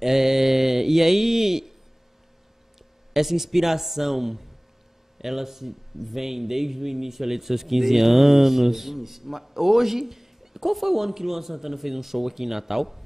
É, e aí, essa inspiração, ela se vem desde o início ali dos seus 15 Desde anos. início, início. Mas Hoje, Qual foi o ano que Luan Santana fez um show aqui em Natal?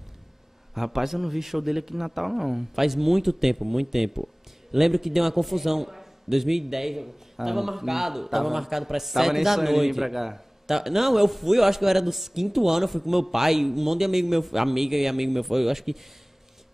rapaz, eu não vi show dele aqui no Natal, não. Faz muito tempo, muito tempo. Lembro que deu uma confusão. 2010, Ah, tava hum, marcado, tava, tava- marcado para Tava 7 nem da noite. pra cá. Tá- não, eu fui, eu acho que eu era dos quinto ano, eu fui com meu pai, um monte de amigo meu, amiga e amigo meu foi, eu acho que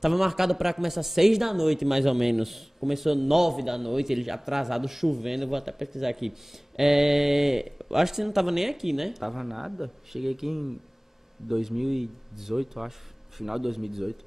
tava marcado pra começar seis da noite, mais ou menos. Começou nove da noite, ele já atrasado, chovendo, eu vou até pesquisar aqui. É, eu acho que você não tava nem aqui, né? Tava nada. Cheguei aqui em 2018, acho. Final de 2018.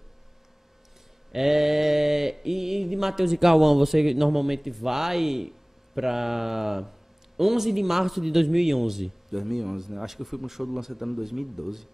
É, e de Matheus e Cauã, você normalmente vai pra 11 de março de 2011. 2011, né? Acho que eu fui pro show do Luan Santana em 2012.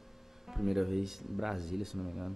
Primeira vez em Brasília, se não me engano.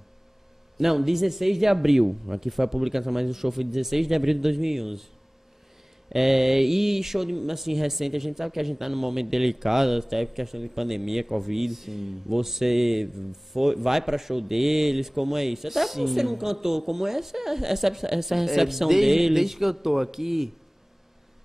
Não, 16 de abril. Aqui foi a publicação, mas o show foi 16 de abril de 2011. É, e show de, assim, recente, a gente sabe que a gente tá num momento delicado, até por questão de pandemia, Covid. Sim. Você foi, vai pra show deles, como é isso? Até Sim. você não cantou, como é essa, essa, essa recepção É, desde, deles? Desde que eu tô aqui,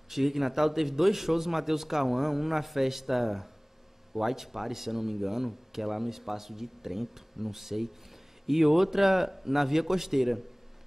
cheguei aqui em Natal, teve dois shows do Matheus Cauã, um na festa White Party, se eu não me engano, que é lá no espaço de Trento, não sei. E outra na Via Costeira.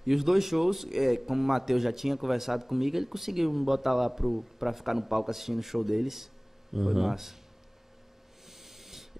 E os dois shows, é, como o Matheus já tinha conversado comigo, ele conseguiu me botar lá pro, pra ficar no palco assistindo o show deles. Foi Uhum. massa.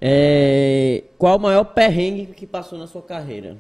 É, qual o maior perrengue que passou na sua carreira?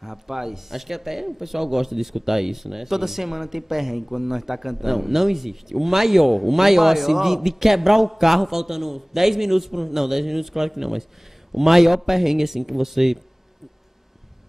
Rapaz, Acho que até o pessoal gosta de escutar isso, né? toda Assim, semana tem perrengue quando nós tá cantando. Não, não existe. O maior, o maior, assim, maior- de, de quebrar o carro faltando 10 minutos pro. Não, 10 minutos, claro que não, mas. O maior perrengue, assim, que você.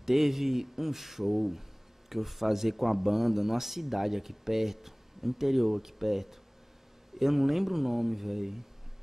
Teve um show que eu fazer com a banda numa cidade aqui perto, interior aqui perto. Eu não lembro o nome, velho,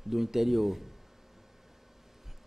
do interior.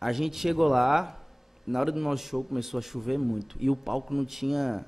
A gente chegou lá, na hora do nosso show começou a chover muito e o palco não tinha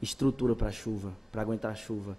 estrutura pra chuva, pra aguentar a chuva.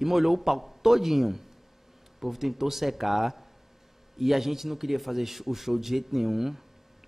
E molhou o palco todinho. O povo tentou secar e a gente não queria fazer o show de jeito nenhum.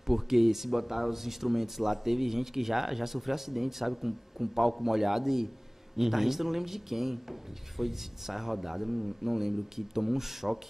Porque se botar os instrumentos lá, teve gente que já, já sofreu acidente, sabe? Com, com o palco molhado e. Uhum. guitarrista não lembro de quem. Acho que foi de saia rodada, não, não lembro. Que tomou um choque.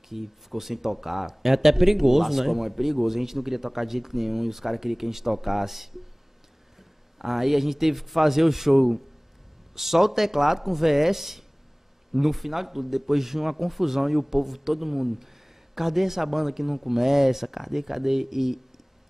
Que ficou sem tocar. É até perigoso, né? mão, é perigoso. A gente não queria tocar de jeito nenhum e os caras queriam que a gente tocasse. Aí a gente teve que fazer o show só o teclado com VS. No final de tudo, depois de uma confusão e o povo, todo mundo. Cadê essa banda que não começa? Cadê, cadê? E,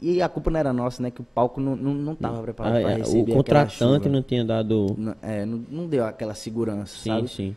e a culpa não era nossa, né? Que o palco não, não, não tava preparado Ah, para é, receber o contratante não tinha dado. Não, é, não, não deu aquela segurança, Sim, sabe? sim.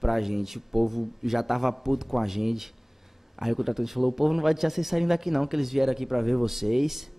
pra gente. O povo já tava puto com a gente. Aí o contratante falou: o povo não vai deixar vocês saírem daqui, não, que eles vieram aqui pra ver vocês.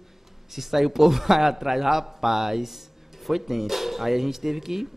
Se sair o povo vai atrás, rapaz. Foi tenso. Aí a gente teve que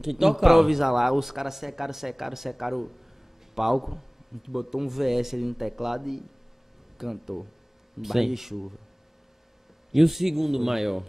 Que tocar. improvisar lá. Os caras secaram, secaram, secaram o palco. A gente botou um VS ali no teclado e cantou. Um Sim. de chuva. E o segundo maior?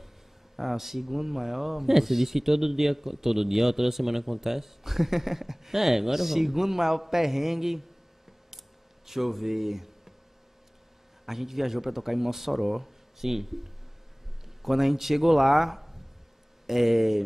Ah, o segundo maior. É, moço. você disse que todo dia, todo dia, toda semana acontece. é, agora vamos. Segundo maior perrengue. Deixa eu ver. A gente viajou pra tocar em Mossoró. Sim. Quando a gente chegou lá, é,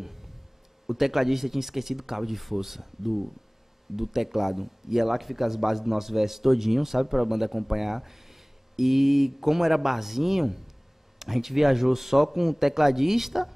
o tecladista tinha esquecido o cabo de força do, do teclado. E é lá que fica as bases do nosso verso todinho, sabe? Pra banda acompanhar. E como era barzinho, a gente viajou só com o tecladista,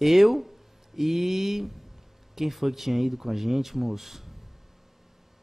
eu e. Quem foi que tinha ido com a gente, moço?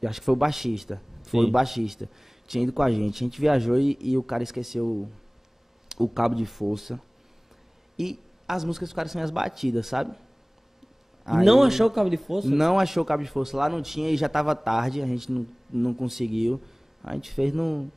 Eu acho que foi o baixista. Foi Sim. o baixista. Tinha ido com a gente. A gente viajou e, e o cara esqueceu o, o cabo de força. E as músicas ficaram sem as batidas, sabe? E não Aí- achou o cabo de força? Não achou o cabo de força. Lá não tinha e já tava tarde, a gente não, não conseguiu. A gente fez no,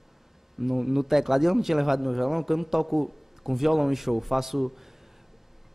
no, no teclado. E eu não tinha levado meu violão, porque eu não toco com violão em show. Faço,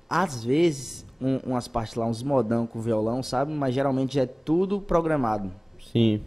às vezes, um- umas partes lá, uns modão com violão, sabe? Mas geralmente é tudo programado. Sim.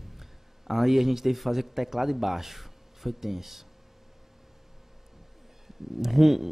Aí a gente teve que fazer com teclado e baixo. Foi tenso.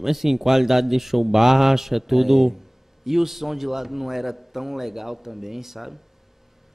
Assim, qualidade de show baixa, tudo. É. E o som de lá não era tão legal também, sabe?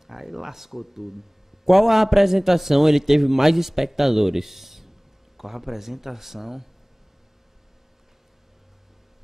Aí lascou tudo. Qual a apresentação ele teve mais espectadores? Com a apresentação.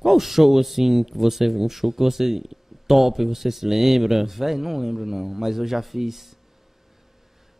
Qual show, assim, que você. Um show que você top, você se lembra? Véi, não lembro não, mas eu já fiz.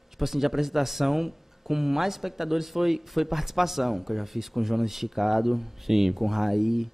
Tipo assim, de apresentação com mais espectadores foi, foi participação, que eu já fiz com o Jonas Esticado, Sim. com o Raí,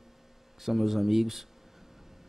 que são meus amigos.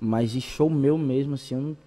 Mas de show meu mesmo, assim, eu não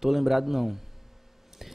tô lembrado não.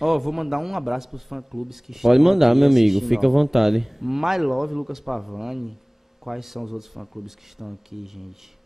Ó, vou mandar um abraço pros fã-clubes que Pode mandar, meu amigo, fica à vontade. My Love, Lucas Pavani. Quais são os outros fã-clubes que estão aqui, gente?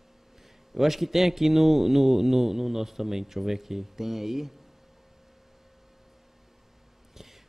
Eu acho que tem aqui no, no, no, no nosso também, deixa eu ver aqui. Tem aí?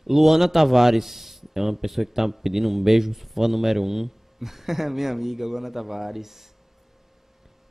Luana Tavares, é uma pessoa que tá pedindo um beijo, fã número um. Minha amiga, Luana Tavares.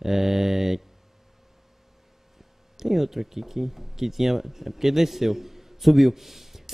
É... Tem outro aqui que, que tinha. É porque desceu. Subiu.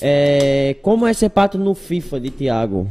É... Como é ser pato no FIFA de Thiago?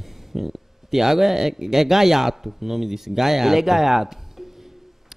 Thiago é, é, é gaiato, o nome disso. Gaiato. Ele é gaiato.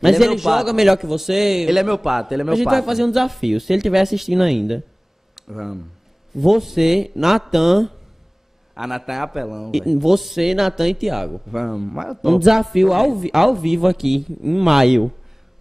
Mas Ele é ele, meu pato. joga melhor que você. Ele é meu pato, ele é meu A gente pato. vai fazer um desafio. Se ele estiver assistindo ainda, Vamos. você, Natan, A Natan é apelão, você, Natan e Thiago. Vamos. Mas eu Um desafio ao, vi- ao vivo aqui, em maio.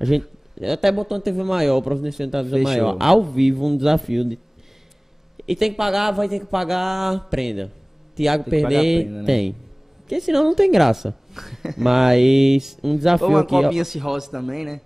A gente até botou uma TV maior, providenciando televisão Fechou. maior. Ao vivo, um desafio. De... E tem que pagar, vai ter que pagar prenda. Tiago Tem perder, prenda, né? tem. Porque senão não tem graça. Mas um desafio Ou uma aqui. ó. copinha cirrose também, né?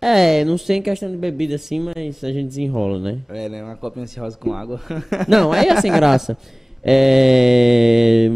É, não sei em questão de bebida assim, mas a gente desenrola, né? É, né? Uma copinha cirrose com água. Não, aí é sem graça. É.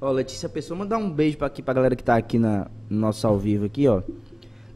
ó, Letícia Pessoa, mandar um beijo pra, aqui, pra galera que tá aqui na, no nosso ao vivo aqui, ó.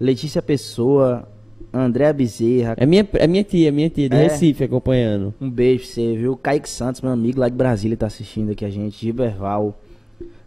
Letícia Pessoa, André Bezerra, É minha, é minha tia, minha tia de É? Recife acompanhando. Um beijo pra você, viu? Kaique Santos, meu amigo lá de Brasília, tá assistindo aqui a gente. Giberval.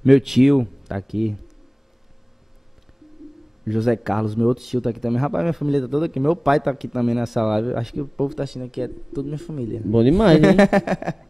Meu tio tá aqui. José Carlos, meu outro tio tá aqui também. Rapaz, minha família tá toda aqui. Meu pai tá aqui também nessa live. Acho que o povo tá assistindo aqui, é tudo minha família. Bom demais, hein?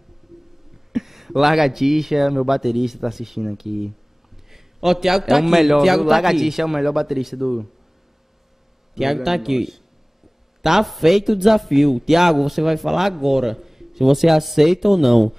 Largatixa, meu baterista, tá assistindo aqui. Ó, o Thiago tá é aqui. o melhor, Thiago o tá aqui. Largatixa é o melhor baterista do. Thiago do tá aqui. nosso. Tá feito o desafio. Tiago, você vai falar agora. Se você aceita ou não.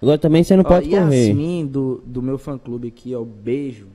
Agora também você não Ó, pode correr. Yasmin, do, do meu fã clube aqui, ó. Beijo.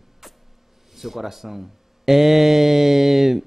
Seu coração. É...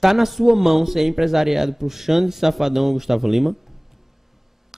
Tá na sua mão ser empresariado por Xande Safadão ou Gustavo Lima?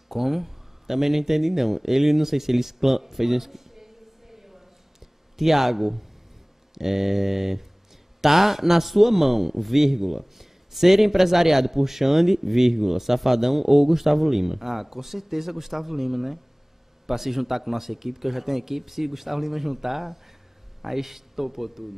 Como? Também não entendi não. Ele não sei se ele excla- fez um... Tiago. É... Tá na sua mão, vírgula. Ser empresariado por Xande, vírgula, Safadão ou Gustavo Lima. Ah, com certeza Gustavo Lima, né? Pra se juntar com nossa equipe, porque eu já tenho equipe. Se Gustavo Lima juntar, aí estopou tudo.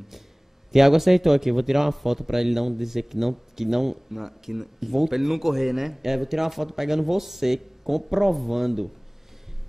Tiago aceitou aqui. Vou tirar uma foto pra ele não dizer que não, que não que, n- Vou- Pra ele não correr, né? É, vou tirar uma foto pegando você, comprovando.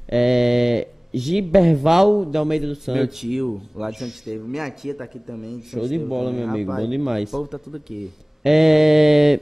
É, Giberval de Almeida do Meu Santos. tio, lá de Santo Estevão. Minha tia tá aqui também. de Show Santo de Estevão bola, também. meu amigo, Rapaz, bom demais. O povo tá tudo aqui. É,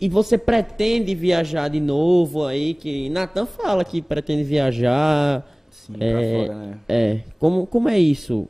e você pretende viajar de novo aí? Que Natan fala que pretende viajar. Sim, É, pra fora, né? É, como, como é isso?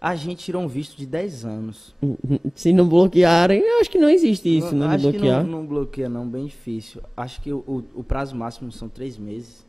A gente tirou um visto de 10 anos. Se não bloquearem, eu acho que não existe isso, Não- né? Acho que bloquear. não, não bloqueia, não, bem difícil. Acho que o, o, o prazo máximo são 3 meses.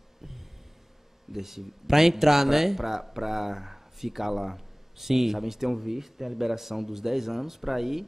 Desse, Pra entrar, pra, né? Pra, pra ficar lá. Sim. Sabe, a gente tem um visto, tem a liberação dos 10 anos pra ir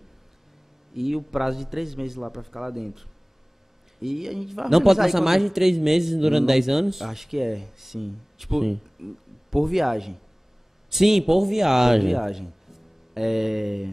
e o prazo de 3 meses lá pra ficar lá dentro. E a gente vai Não pode passar mais de três meses durante Não. 10 anos? Acho que é, sim. Tipo, Sim. por viagem. Sim, por Por viagem. viagem. É...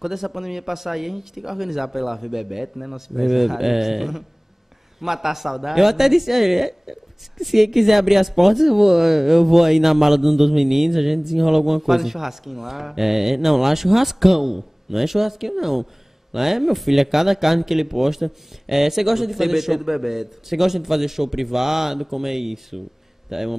Quando essa pandemia passar aí, a gente tem que organizar pra ir lá ver Bebeto, né? Nosso empresário. é. Matar a saudade. Eu até né? disse, é, se se quiser abrir as portas, eu vou, eu vou aí na mala de um dos meninos, a gente desenrola alguma Faz coisa. um churrasquinho lá. É, não, lá é churrascão. Não é churrasquinho, não. Lá é, meu filho, é cada carne que ele posta. É, você gosta de fazer TBT show. do Bebeto. Você gosta de fazer show privado? Como é isso? Tá, É uma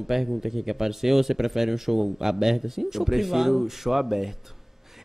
pergunta aqui que apareceu. Você prefere um show aberto assim? Um show Eu prefiro privado. show aberto.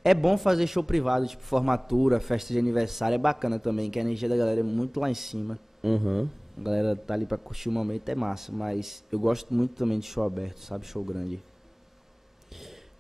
É bom fazer show privado, tipo formatura, festa de aniversário. É bacana também, que a energia da galera é muito lá em cima. Uhum. A galera tá ali pra curtir o momento, é massa. Mas eu gosto muito também de show aberto, sabe? Show grande.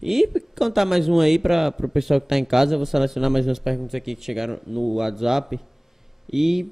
E contar mais um aí para o pessoal que tá em casa. Eu vou selecionar mais umas perguntas aqui que chegaram no WhatsApp. E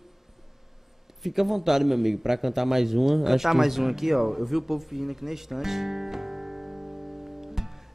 fica à vontade, meu amigo, para cantar mais uma. Acho Cantar que- mais um aqui, ó. Eu vi o povo pedindo aqui na estante.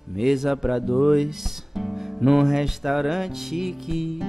Mesa pra dois num restaurante chique.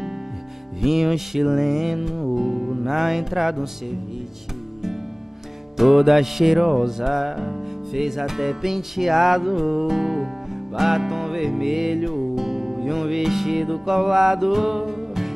Vinho chileno na entrada um ceviche, toda cheirosa, fez até penteado, batom vermelho e um vestido colado.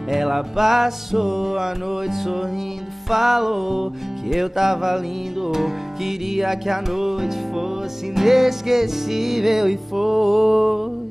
Ela passou a noite sorrindo, falou que eu tava lindo. Queria que a noite fosse inesquecível e foi.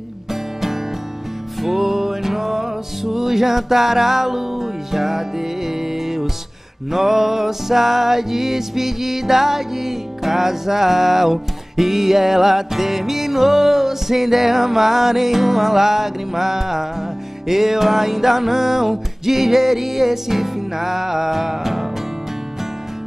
Foi nosso jantar à luz de adeus. Nossa despedida de casal. E ela terminou sem derramar nenhuma lágrima. Eu ainda não digeri esse final.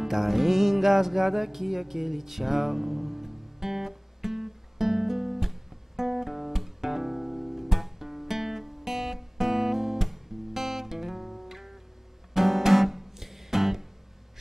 Tá engasgado aqui aquele tchau.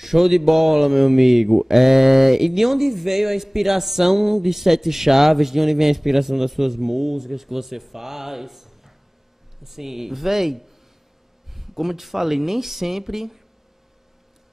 Show de bola, meu amigo. É, e de onde veio a inspiração de Sete Chaves? De onde vem a inspiração das suas músicas que você faz? Assim, Véi, como eu te falei, nem sempre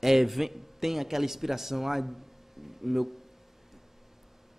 é, vem- tem aquela inspiração, ah, meu,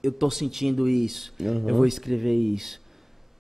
eu tô sentindo isso, Uhum. eu vou escrever isso.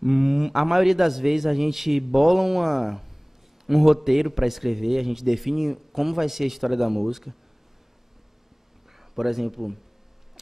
Hum, a maioria das vezes a gente bola uma, um roteiro para escrever, a gente define como vai ser a história da música. Por exemplo,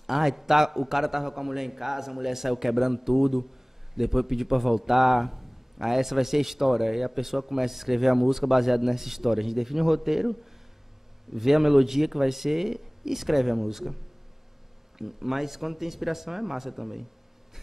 ah, tá, o cara tava com a mulher em casa, a mulher saiu quebrando tudo, depois pediu para voltar. Ah, essa vai ser a história. Aí a pessoa começa a escrever a música baseada nessa história. A gente define o roteiro, vê a melodia que vai ser e escreve a música. Mas quando tem inspiração é massa também.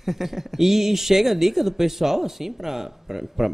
E, e chega a dica do pessoal, assim, pra, pra, pra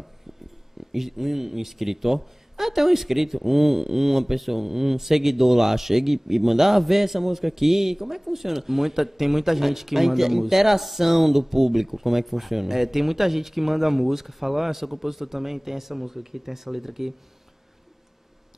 um escritor, até um inscrito, um, uma pessoa, um seguidor lá, chega e, manda, ah, vê essa música aqui, como é que funciona? Muita, tem muita gente que a manda inte- música. interação do público, como é que funciona? É, tem muita gente que manda música, fala, ah, sou compositor também, tem essa música aqui, tem essa letra aqui.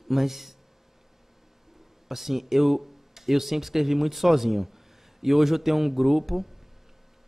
Mas, assim, eu, eu sempre escrevi muito sozinho. E hoje eu tenho um grupo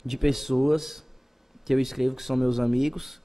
de pessoas que eu escrevo, que são meus amigos.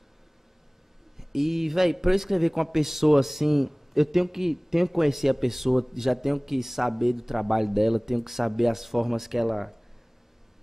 E, velho, pra eu escrever com uma pessoa assim, eu tenho que, tenho que conhecer a pessoa, já tenho que saber do trabalho dela, tenho que saber as formas que ela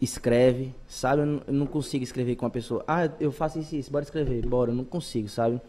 escreve, sabe? Eu não, eu não consigo escrever com uma pessoa. Ah, eu faço isso, e isso, bora escrever, bora. Eu não consigo, sabe?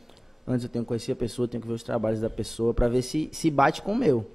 Antes eu tenho que conhecer a pessoa, tenho que ver os trabalhos da pessoa pra ver se se bate com o meu,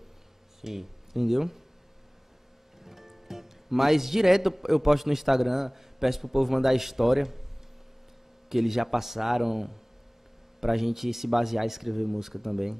Sim. entendeu? Mas direto eu- eu posto no Instagram, peço pro povo mandar história que eles já passaram pra gente se basear e escrever música também.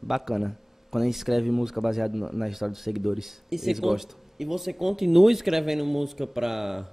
Bacana. Quando a gente escreve música baseada na história dos seguidores, E eles gostam. e você continua escrevendo música pra.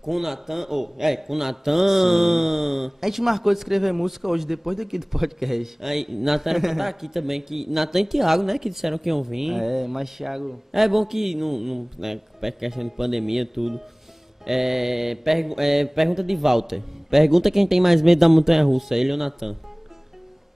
Com o Natan. Ou, é, com o Natan. A gente marcou de escrever música hoje, depois daqui do podcast. Aí, Natan era pra estar aqui também. Que, Natan e Thiago, né? Que disseram que iam vir. É, mas Thiago. É bom que, não, não, né, questão de pandemia tudo. É, pergu- é, pergunta de Walter. Pergunta quem tem mais medo da montanha russa, ele ou Natan?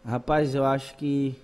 Rapaz, eu acho que.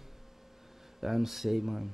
Ah, não sei, mano.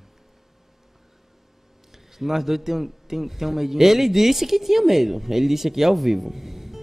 Nós dois tem, um- tem, tem um medinho. Ele disse que tinha medo. Ele disse aqui ao vivo.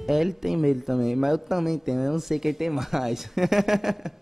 É, ele tem medo também, mas eu também tenho. Eu não sei quem tem mais.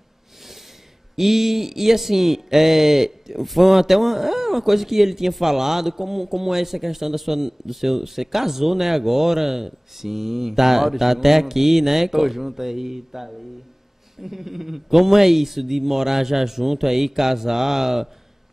E, e assim, é, foi até uma, é uma coisa que ele tinha falado, como, como é essa questão da sua, do seu, você casou, né, agora, Sim. tá, tá até junto, aqui, né, Tô junto aí, tá ali. como é isso de morar já junto aí, casar,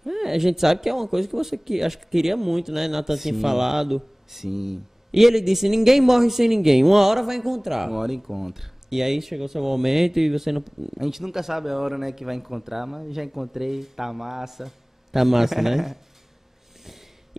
É, a gente sabe que é uma coisa que você que, acho que queria muito, né, Natan tinha falado, Sim. e ele disse, ninguém morre sem ninguém, uma hora vai encontrar, Uma hora encontra. E aí chegou seu momento e você não, A gente nunca sabe a hora, né, que vai encontrar, mas já encontrei, tá massa. Tá massa, né?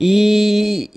E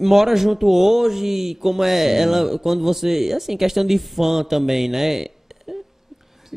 mora junto hoje, como é ela quando você, assim, questão de fã também, né?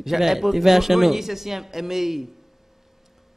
Já Tiver- é por, tiver no- achando- no início assim é, é meio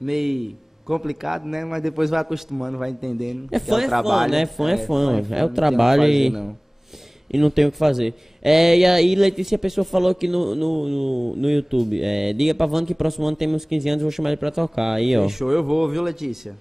meio complicado, né? Mas depois vai acostumando, vai entendendo. É que fã é fã, né? Fã é fã, é o não tem trabalho que fazer, e- não. E não tem o que fazer. É, e aí, Letícia, a pessoa falou aqui no, no, no, no YouTube. É, diga pra Vando que próximo ano temos 15 anos, vou chamar ele pra tocar. Aí, ó. Fechou, eu vou, viu, Letícia?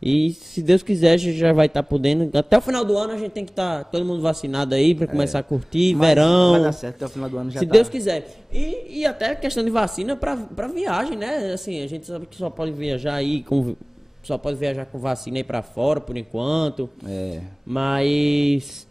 E se Deus quiser, a gente já vai estar podendo. Até o final do ano a gente tem que estar todo mundo vacinado aí pra começar a curtir, Mas verão. Vai dar certo até o final do ano já Se tá. Deus quiser. E, e até questão de vacina pra, pra viagem, né? Assim, a gente sabe que só pode viajar aí com. Só pode viajar com vacina aí pra fora por enquanto. É. Mas.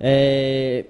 É.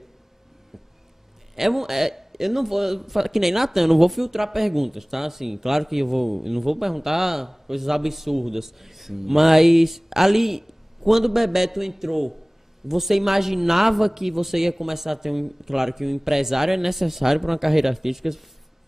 É, um- é- eu não vou. Que nem Natan, eu não vou filtrar perguntas, tá? Assim, claro que eu vou. Eu não vou perguntar coisas absurdas. Mas ali, quando o Bebeto entrou, você imaginava que você ia começar a ter um. Claro que um empresário é necessário para uma carreira artística,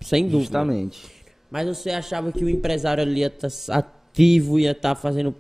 sem dúvida. Justamente. Mas você achava que o empresário ali ia estar ativo, ia estar fazendo.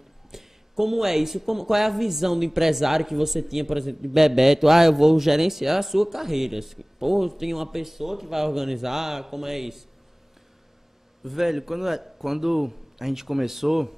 Como é isso? Como, qual é a visão do empresário que você tinha, por exemplo, de Bebeto? Ah, eu vou gerenciar a sua carreira. Pô, tem uma pessoa que vai organizar, como é isso? Velho, quando, a- quando a gente começou,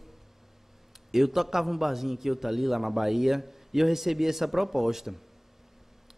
eu tocava um barzinho aqui, outro ali, lá na Bahia, e eu recebi essa proposta.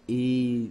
E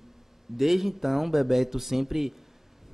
desde então, Bebeto sempre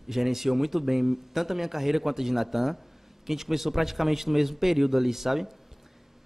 gerenciou muito bem, tanto a minha carreira quanto a de Natan, que a gente começou praticamente no mesmo período ali, sabe?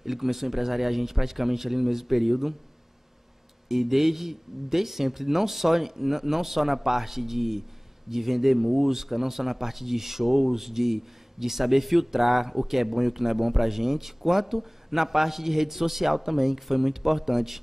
Ele começou a empresariar a gente praticamente ali no mesmo período. E desde, desde sempre, não só, não só na parte de, de vender música, não só na parte de shows, de, de saber filtrar o que é bom e o que não é bom pra gente, quanto na parte de rede social também, que foi muito importante.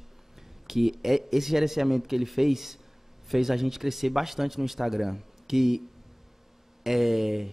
Que é, esse gerenciamento que ele fez, fez a gente crescer bastante no Instagram. Que é,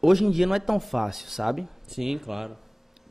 hoje em dia não é tão fácil, sabe? Sim, claro.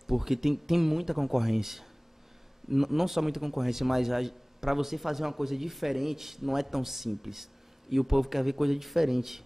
Porque tem, tem muita concorrência. N- não só muita concorrência, mas para você fazer uma coisa diferente não é tão simples. E o povo quer ver coisa diferente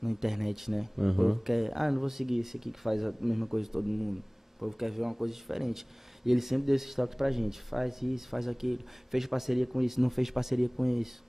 na internet, né? Uhum. O povo quer, ah, não vou seguir esse aqui que faz a mesma coisa todo mundo. O povo quer ver uma coisa diferente. E ele sempre deu esses toques pra gente. Faz isso, faz aquilo. Fez parceria com isso, não fez parceria com isso.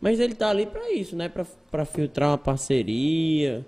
Mas ele tá ali pra isso, né? Pra, pra filtrar uma parceria.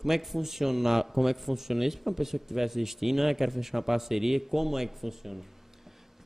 Como é que funciona, como é que funciona isso pra uma pessoa que estiver assistindo, né? Quero fechar uma parceria, como é que funciona?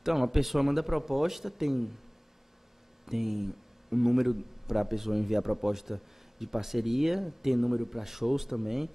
Então, a pessoa manda proposta, tem tem um número para a pessoa enviar a proposta de parceria, tem número para shows também,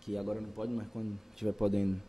que agora não pode, mas quando estiver podendo,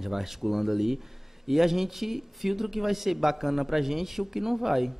já vai articulando ali. E a gente filtra o que vai ser bacana pra gente e o que não vai,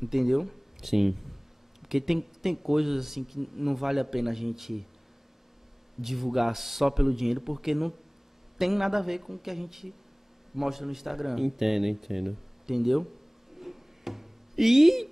entendeu? Sim. Porque tem, tem coisas assim que não vale a pena a gente divulgar só pelo dinheiro, porque não tem nada a ver com o que a gente mostra no Instagram, Entendo, entendo. entendeu? E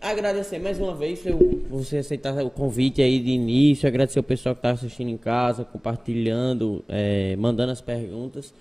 agradecer mais uma vez por você aceitar o convite aí de início, agradecer o pessoal que está assistindo em casa, compartilhando, é, mandando as perguntas.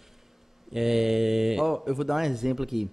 É, Ó, eu vou dar um exemplo aqui.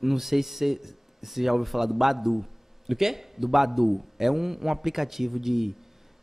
Não sei se você, você já ouviu falar do Badu. Do quê? Do Badu. É um, um aplicativo de.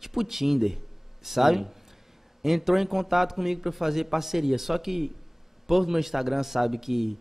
Tipo Tinder, sabe? Sim. Entrou em contato comigo para fazer parceria. Só que, o povo do meu Instagram sabe que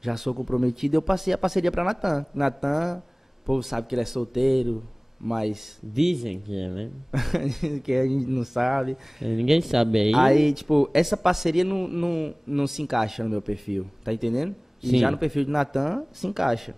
já sou comprometido. Eu passei a parceria pra Natan. Natan, o povo sabe que ele é solteiro, mas. Dizem que é, né? que a gente não sabe. É, Ninguém sabe aí. Aí, tipo, essa parceria não, não, não se encaixa no meu perfil, tá entendendo? E Sim. já no perfil de Natan se encaixa.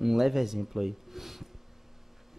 Um leve exemplo aí.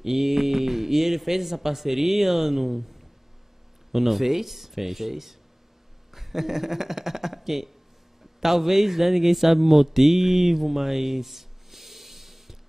E, e ele fez essa parceria ou não? Ou não? Fez? Fez. Fez. Que- talvez, né? Ninguém sabe o motivo, mas.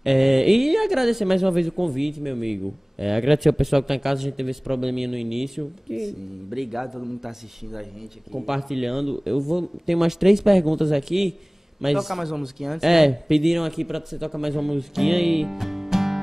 É, e agradecer mais uma vez o convite, meu amigo. É, agradecer ao pessoal que tá em casa, a gente teve esse probleminha no início. Que, Sim. Obrigado a todo mundo que tá assistindo a gente aqui. compartilhando. Eu vou. Tem umas três perguntas aqui, mas. Tocar mais uma musiquinha antes? É, né? pediram aqui pra você tocar mais uma musiquinha e.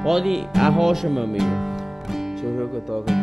Pode. Arrocha, meu amigo. Deixa eu ver o que eu toco aqui.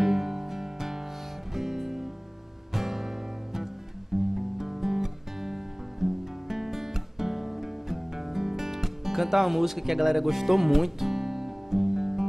Cantar uma música que a galera gostou muito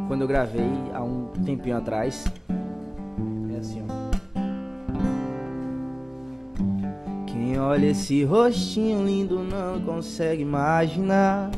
quando eu gravei há um tempinho atrás. É assim, ó. Quem olha esse rostinho lindo não consegue imaginar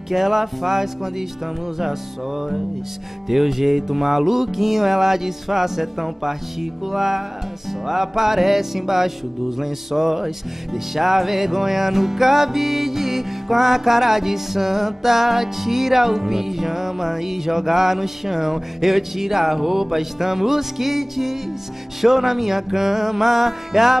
que ela faz quando estamos a sós. Teu jeito maluquinho ela disfarça é tão particular, só aparece embaixo dos lençóis. Deixa a vergonha no cabide, com a cara de santa. Tira o pijama e joga no chão. Eu tiro a roupa, estamos kits. Show na minha cama. E a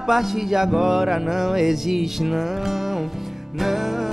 partir de agora não existe, não. Não,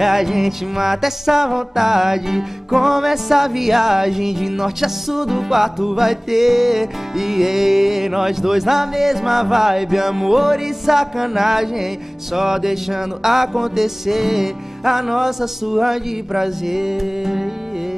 E a gente mata essa vontade. Como essa viagem de norte a sul do quarto vai ter. E nós dois na mesma vibe, amor e sacanagem. Só deixando acontecer a nossa surra de prazer.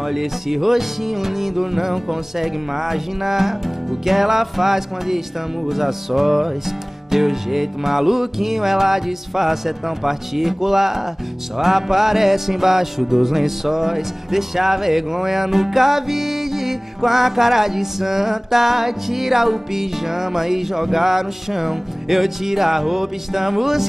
Olha esse rostinho lindo não consegue imaginar o que ela faz quando estamos a sós. Teu jeito maluquinho, ela disfarça, é tão particular. Só aparece embaixo dos lençóis. Deixa a vergonha no cabide, com a cara de santa. Tira o pijama e joga no chão. Eu tiro a roupa, estamos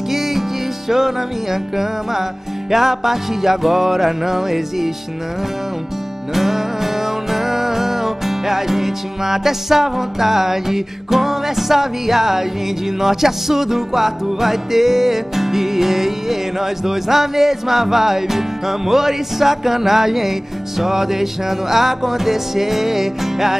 kit, show na minha cama. E a partir de agora não existe, não, não, não. É a gente mata essa vontade. Como essa viagem de norte a sul do quarto vai ter. E, e, e nós dois na mesma vibe. Amor e sacanagem. Só deixando acontecer. É a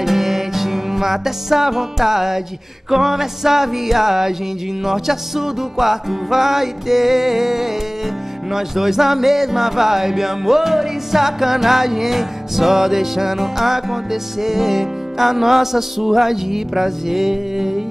gente mata essa vontade. Como essa viagem de norte a sul do quarto vai ter. Nós dois na mesma vibe, amor e sacanagem. Só deixando acontecer a nossa surra de prazer.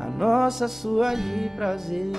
A nossa surra de prazer.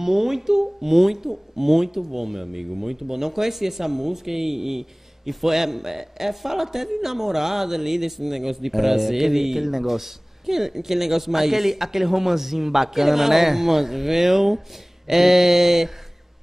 Muito, muito, muito bom, meu amigo. Muito bom. Não conhecia essa música e, e, e foi. É, é- é- fala até de namorada ali, desse negócio de prazer. É, aquele, e- aquele negócio. aquele, aquele negócio mais. Aquele, aquele romanzinho aquele bacana, né? romance, viu? É,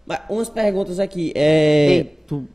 mas umas perguntas aqui. É, Ei, tu.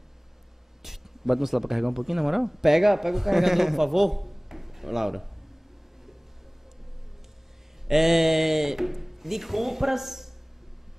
Bota no celular pra carregar um pouquinho, na moral? Pega, pega o carregador, por favor. Laura. É, de compras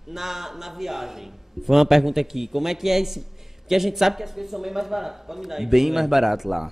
na, na viagem. Foi uma pergunta aqui. Como é que é esse. Porque a gente sabe que as coisas são bem mais baratas. Pode me dar aí, Bem mais barato lá.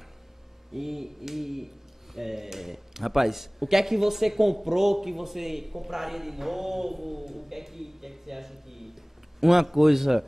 E. e, é, Rapaz, o que é que você comprou que você compraria de novo? O que é que, que, é que você acha que. uma coisa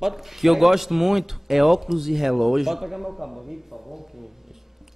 Pode, que eu gosto muito é óculos e relógio. Pode pegar meu cabo aqui, por favor? que-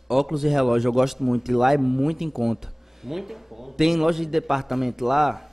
Óculos e relógio eu gosto muito. E lá é muito em conta. Muito em conta. Tem loja de departamento lá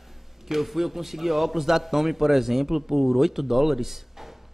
que eu fui, eu consegui óculos da Tommy, por exemplo, por 8 dólares.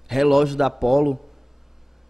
Relógio da Polo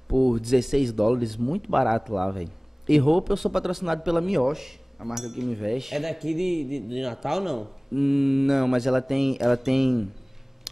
por 16 dólares. Muito barato lá, velho. E roupa eu sou patrocinado pela Miyoshi, a marca que me veste. É daqui de, de, de Natal, não? Não, mas ela tem, ela tem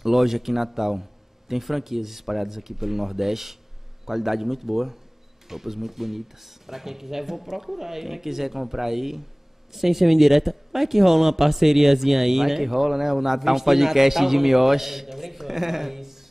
loja aqui em Natal. Tem franquias espalhadas aqui pelo Nordeste. Qualidade muito boa. Roupas muito bonitas. Pra quem quiser, eu vou procurar aí. Quem né? quiser comprar aí, Sem ser indireta, vai que rola uma parceriazinha aí, vai né? que rola, né? O Natal, um podcast Natal, de Miyoshi. é, tá é isso.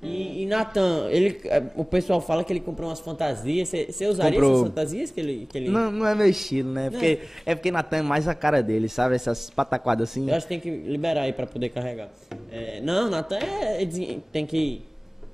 E, e Natan, ele, é, o pessoal fala que ele comprou umas fantasias. Você usaria Comprou. essas fantasias que ele. Que ele... Não, não é meu estilo, né? Porque, é porque Natan é mais a cara dele, sabe? Essas pataquadas assim. Eu acho que tem que liberar aí pra poder carregar. É, não, Natan é, é tem que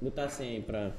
botar assim pra.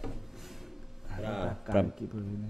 pra, pra- aqui pra ver, né?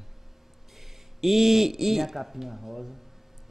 E, e Minha capinha rosa.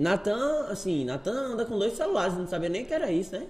Natan, assim, Natan anda com dois celulares, não sabia nem que era isso, né?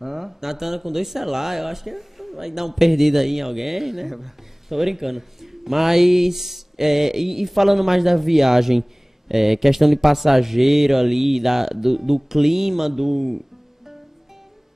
Hã? Natan anda com dois celulares, eu acho que vai dar um perdido aí em alguém, né? Tô brincando. Mas, é, e, e falando mais da viagem, é, questão de passageiro ali, da, do, do clima, do,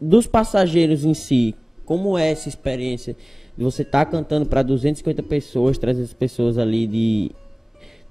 dos passageiros em si, como é essa experiência você estar cantando para 250 pessoas, 300 pessoas ali de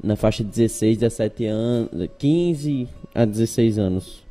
na faixa de 16, 17 anos, 15 a 16 anos.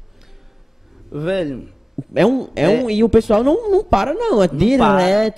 Velho, É um, é, É. um e o pessoal não, não para não, é não direto,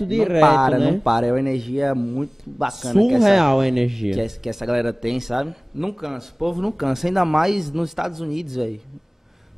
para, direto, não para, né? não para. É uma energia muito bacana essa, Surreal a energia. que, essa, que essa galera tem, sabe? Não cansa, o povo não cansa. Ainda mais nos Estados Unidos, velho.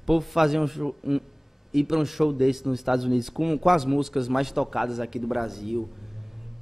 O povo fazer um show, um- ir pra um show desse nos Estados Unidos com, com as músicas mais tocadas aqui do Brasil,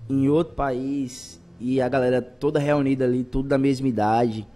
em outro país, e a galera toda reunida ali, tudo da mesma idade,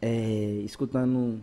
é, escutando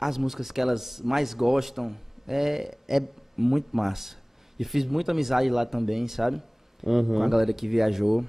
as músicas que elas mais gostam, é, é muito massa. Eu fiz muita amizade lá também, sabe? Com a Uhum. galera que viajou.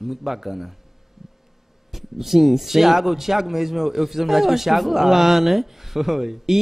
Muito bacana. Sim, sem... Thiago, o Thiago mesmo, eu, eu fiz amizade Eu com o que Thiago lá. lá, né? Foi. E,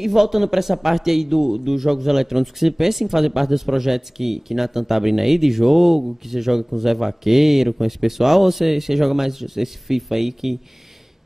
e- e voltando para essa parte aí do, dos jogos eletrônicos, você pensa em fazer parte dos projetos que, que Nathan tá abrindo aí de jogo, que você joga com o Zé Vaqueiro, com esse pessoal, ou você, você joga mais esse FIFA aí que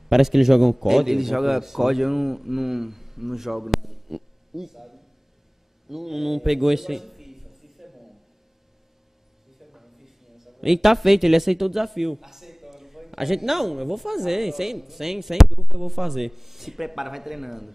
parece que eles jogam COD? Ele, ele joga assim? COD, eu não, não, não jogo. não. Não, não pegou esse. E tá feito, ele aceitou o desafio. A gente, não, eu vou fazer, sem, sem, sem dúvida eu vou fazer. Se prepara, vai treinando.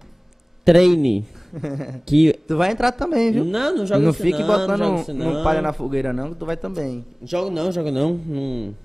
Treine. Que. Tu vai entrar também, viu? Não, não joga não isso fique não, botando não isso não não. palha na fogueira não, que tu vai também. Jogo não, jogo não. não.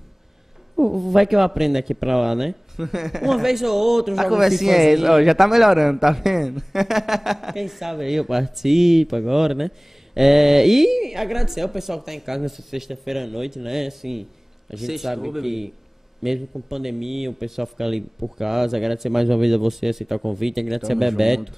Vai que eu aprendo aqui pra lá, né? Uma vez ou outra, eu A um conversinha é essa, ó, já tá melhorando, tá vendo? Quem sabe aí eu participo agora, né? É, e agradecer ao pessoal que tá em casa nessa sexta-feira à noite, né? Assim, a gente Sextou, sabe bebê. Mesmo com pandemia, o pessoal fica ali por casa. Agradecer mais uma vez a você aceitar o convite, agradecer Tamo a Bebeto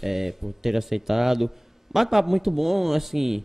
é, por ter aceitado. Bate-papo muito bom, assim.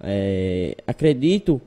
é, acredito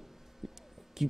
que,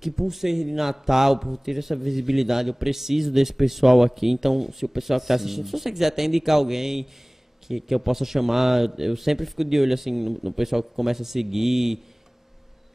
que por ser de Natal, por ter essa visibilidade, eu preciso desse pessoal aqui. Então, se o pessoal que está assistindo, se você quiser até indicar alguém que, que eu possa chamar, eu sempre fico de olho assim no, no pessoal que começa a seguir.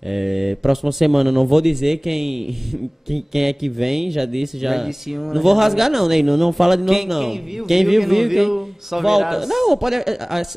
É, próxima semana, não vou dizer quem, quem, quem é que vem, já disse, já. Já disse um, não né, vou rasgar, não, Ney. Não, não fala de novo, Quem- não. quem viu, quem viu, viu, viu, quem só volta. Não, pode. é,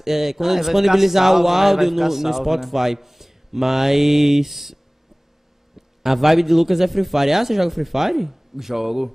é, é, quando Ah, eu disponibilizar ficar o salvo, né? áudio Vai no, ficar no salvo, né? Spotify. Mas. A vibe de Lucas é Free Fire. Ah, você joga Free Fire? Jogo.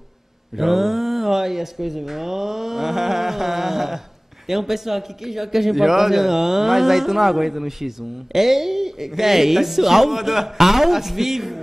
Jogo. Ah, olha as coisas. Ah, tem um pessoal aqui que joga que a gente pode fazer. Joga, Ah. mas aí tu não aguenta no X1. Ei, que é Eita, isso? Ao, mandou- ao vivo.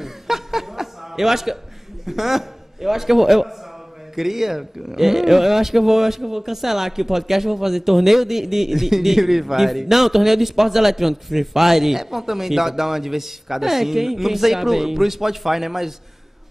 Eu acho que. Eu acho que eu vou. Eu, Cria. É, Eu, eu acho que eu vou, eu acho que eu vou cancelar aqui o podcast. Eu vou fazer torneio de, de, de, de- De Free Fire. de- não, torneio de esportes eletrônicos, Free Fire. É bom também dar, dar uma diversificada É, assim. quem- não quem precisa ir pro, aí. pro Spotify, né? Mas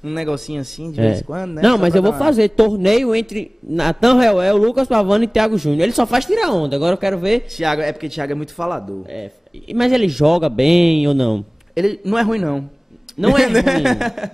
um negocinho assim, de É. vez em quando, né? Não, Só mas eu vou uma- fazer torneio entre Natan Reuel, Lucas Pavano e Thiago Júnior. Ele só faz tirar onda. Agora eu quero ver. Thiago, é porque Thiago é muito falador. é, mas ele joga bem ou não? Ele não é ruim, não. Não é ruim.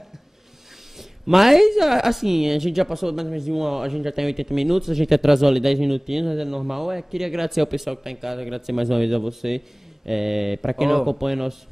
Mas, assim, a gente já passou mais ou menos de uma. A gente já tem 80 minutos, a gente atrasou ali 10 minutinhos, mas é normal. É, queria agradecer ao pessoal que tá em casa, agradecer mais uma vez a você. É, pra quem não Ó. acompanha nosso.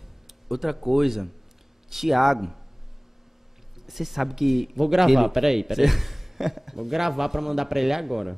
Outra coisa, Thiago, você sabe que. Vou gravar, ele- peraí, peraí. Vou gravar pra mandar pra ele agora.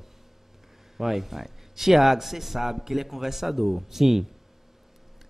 Vai. Vai. Thiago, você sabe que ele é conversador. Sim.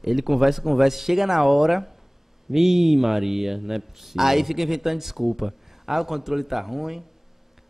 Ele conversa, conversa, chega na hora, Ih, Maria, não é possível. aí fica inventando desculpa. Ah, o controle tá ruim.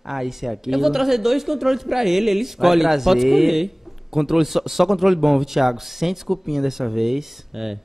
Ah, isso é aquilo. Eu vou trazer dois controles pra ele, ele escolhe. trazer. Pode escolher. Controle, só, só controle bom, viu, Thiago? Sem desculpinha dessa vez. É.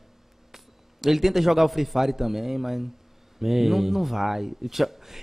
Ele tenta jogar o Free Fire também, mas Ei. não, não vai.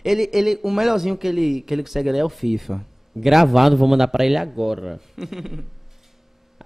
Ele, ele, o melhorzinho que ele, que ele consegue ali é o FIFA. Gravado, vou mandar pra ele agora.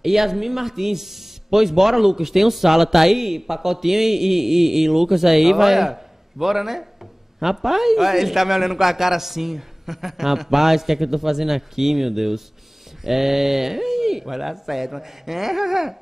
Yasmin Martins. Pois bora, Lucas. Tem um sala, tá aí, pacotinho e, e- e- e Lucas aí vai. Olha, Bora, né? Rapaz, Olha, ele tá me olhando com a cara assim. rapaz, o que é que eu tô fazendo aqui, meu Deus? É. Vai dar certo. É.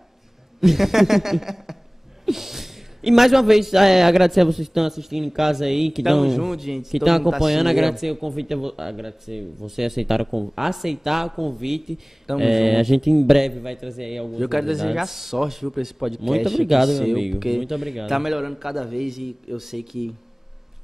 E mais uma vez, é, agradecer a vocês que estão assistindo em casa aí, que Tamo estão junto, gente. que estão tá acompanhando, assistindo. agradecer o convite, agradecer você aceitar o, con- aceitar o convite. Tamo É, junto. A gente em breve vai trazer aí alguns Eu quero desejar sorte, viu, pra esse podcast. Muito obrigado, meu seu, amigo. Muito obrigado. Tá melhorando cada vez e eu sei que.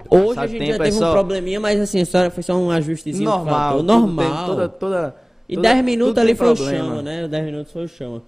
Hoje a gente tempo já é teve um só- probleminha, mas assim, a foi só um ajustezinho normal. tem- Normal. Toda, toda, E toda- 10 minutos ali foi o problema. chama, né? 10 minutos foi o chama.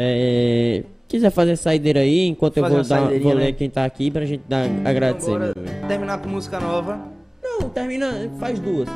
É, quiser fazer saideira aí, enquanto eu vou, dar, vou ler né? quem tá aqui pra gente dar, agradecer. Amigo. terminar com música nova. Não, termina, faz duas.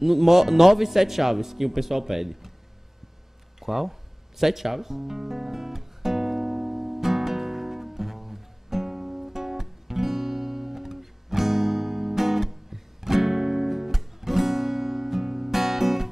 No- Nove e sete chaves que o pessoal pede. Qual? Sete chaves?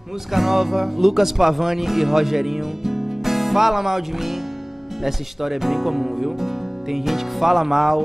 Música nova, Lucas Pavani e Rogerinho. Fala mal de mim. Essa história é bem comum, viu? Tem gente que fala mal,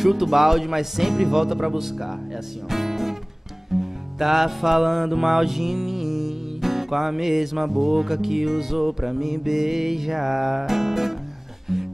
chuta o balde, mas sempre volta pra buscar. É assim, ó. Tá falando mal de mim, com a mesma boca que usou pra me beijar.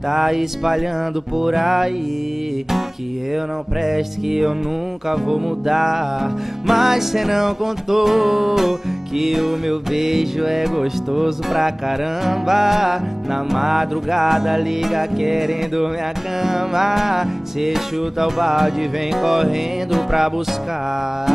Tá espalhando por aí que eu não presto, que eu nunca vou mudar. Mas cê não contou que o meu beijo é gostoso pra caramba. Na madrugada liga querendo minha cama. Cê chuta o balde, vem correndo pra buscar.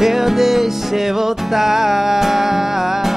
Eu deixo cê voltar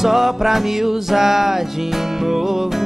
só pra me usar de novo.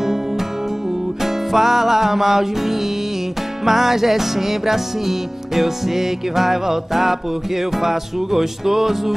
Fala mal de mim, mas é sempre assim. Eu sei que vai voltar porque eu faço gostoso.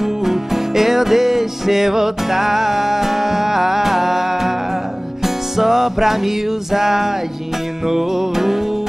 Eu deixei voltar só pra me usar de novo.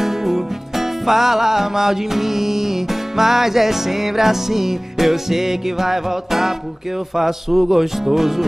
Fala mal de mim, mas é sempre assim. Eu sei que vai voltar porque eu faço gostoso.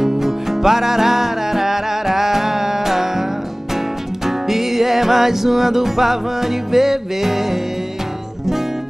Parararararará. E é mais uma do Pavani bebê.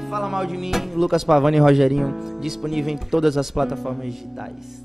Fala mal de mim, Lucas Pavani e Rogerinho, disponível em todas as plataformas digitais.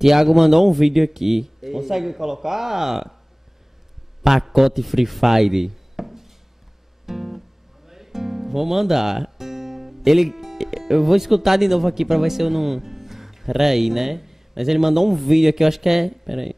Tiago mandou um vídeo aqui. Consegue colocar pacote Free Fire? Vou mandar. Ele. Eu vou escutar de novo aqui pra ver se eu não. Peraí, né? Mas ele mandou um vídeo aqui, eu acho que é. Peraí.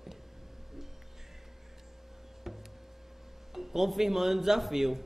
Confirmando o desafio.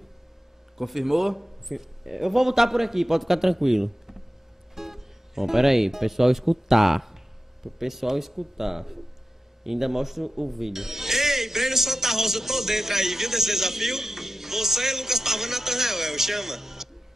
Confirmou? Eu vou botar por aqui, pode ficar tranquilo. Bom, peraí, pessoal escutar. Pro pessoal escutar. Ainda mostro o vídeo. Ei, Breno Santa Rosa, eu tô dentro aí, viu, desse desafio? Você, Lucas e Nathan Reuel, chama.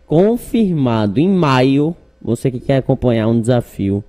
confirmado em maio. Você que quer acompanhar um desafio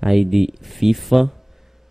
aí de FIFA,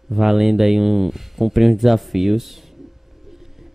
valendo aí um cumprir uns desafios.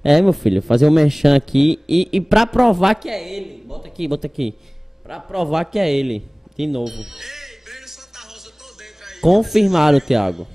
É, meu filho, fazer um merchan aqui e, e pra provar que é ele. Bota aqui, bota aqui. Pra provar que é ele. De novo. Ei, Breno Santa Rosa, eu tô dentro aí. Confirmado, Thiago.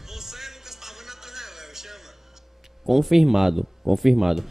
Confirmado, confirmado.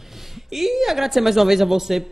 E agradecer mais uma vez a você,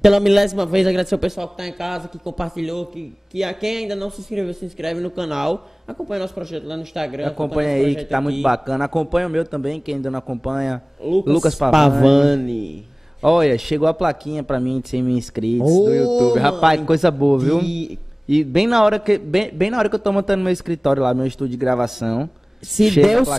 pela milésima vez, agradecer o pessoal que está em casa, que compartilhou, que, que a quem ainda não se inscreveu, se inscreve no canal. Acompanha nosso projeto lá no Instagram. Acompanha aí que tá muito aqui. bacana. Acompanha o meu também, quem ainda não acompanha. Lucas, Pavani. Pavani. Olha, chegou a plaquinha pra mim de 100 mil inscritos Ô, do YouTube. Rapaz, mano. coisa boa, viu? E E bem na hora que bem, bem na hora que eu tô montando meu escritório lá, meu estúdio de gravação. Se chega Deus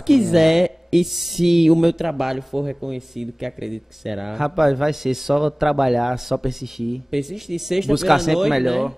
quiser e se o meu trabalho for reconhecido, que acredito que será. Rapaz, vai ser só trabalhar, só persistir, Persistir sexta buscar sempre noite, melhor. né?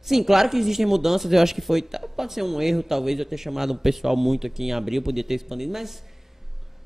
Sim, claro que existem mudanças. Eu acho que foi. Pode ser um erro, talvez, eu ter chamado um pessoal muito aqui em abril, podia ter expandido, mas.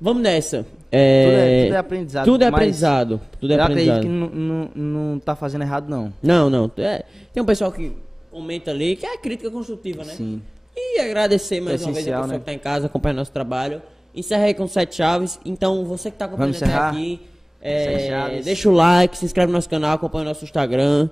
Vamos nessa. É, Tudo é- tudo é aprendizado, Tudo é aprendizado. Tudo é eu acredito aprendizado. que não, não, não tá fazendo errado, não. Não, não. é, tem um pessoal que comenta ali que é crítica construtiva, né? Sim. E agradecer mais É uma vez a pessoa né? que está em casa, acompanhando nosso trabalho. Encerra aí com sete chaves. Então, você que está acompanhando até aqui, é, deixa o like, se inscreve no nosso canal, acompanha o nosso Instagram.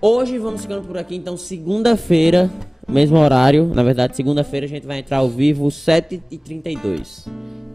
Hoje vamos ficando por aqui, então segunda-feira, mesmo horário. Na verdade, segunda-feira a gente vai entrar ao vivo 7h32.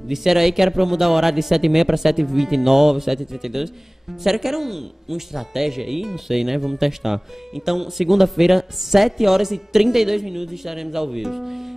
Disseram aí que era pra eu mudar o horário de 7h30 pra 7h29, 7h32. Sério que era um, uma estratégia aí? Não sei, né? Vamos testar. Então, segunda-feira, 7 horas e 32 minutos estaremos ao vivo.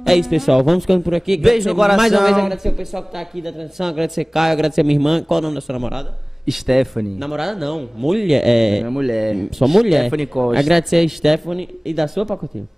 É isso, pessoal. Vamos ficando por aqui. Beijo no Agradecer Mais uma coração. vez agradecer o pessoal que tá aqui da transmissão, agradecer Caio, agradecer minha irmã. Qual é o nome da sua namorada? Stephanie. Namorada não, mulher. É, Minha mulher. sua mulher. Stephanie Costa. Agradecer a Stephanie e da sua pacotinho.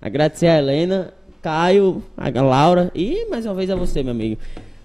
Agradecer a Helena, Caio, a Laura e mais uma vez a você, meu amigo.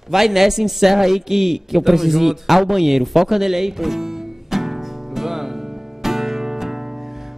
Vai nessa, encerra aí que, que eu Tamo preciso ir junto. ao banheiro. Foca nele aí, pô.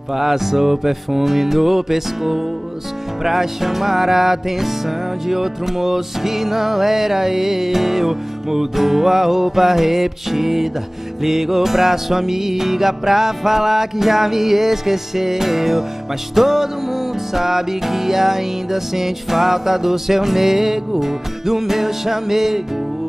Passou perfume no pescoço pra chamar a atenção de outro moço que não era eu. Mudou a roupa repetida, ligou pra sua amiga pra falar que já me esqueceu. Mas todo mundo sabe que ainda sente falta do seu nego, do meu chamego.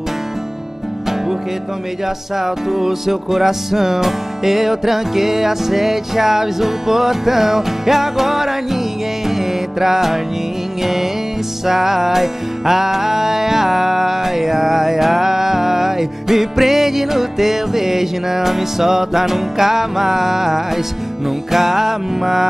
Porque tomei de assalto o seu coração. Eu tranquei as sete chaves do portão. E agora ninguém entra, ninguém sai. Ai, ai, ai, ai. Me prende no teu beijo não me solta nunca mais. Nunca mais.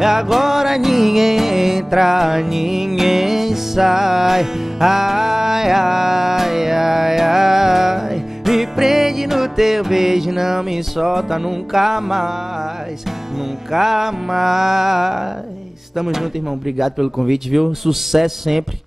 E agora ninguém entra, ninguém sai. Ai, ai, ai, ai. Me prende no teu beijo, não me solta nunca mais. Nunca mais. Tamo junto, irmão. Obrigado pelo convite, viu? Sucesso sempre.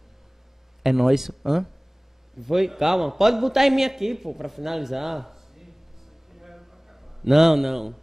É nóis. Hã? Foi, calma. Pode botar em mim aqui, pô, pra finalizar. Não, não.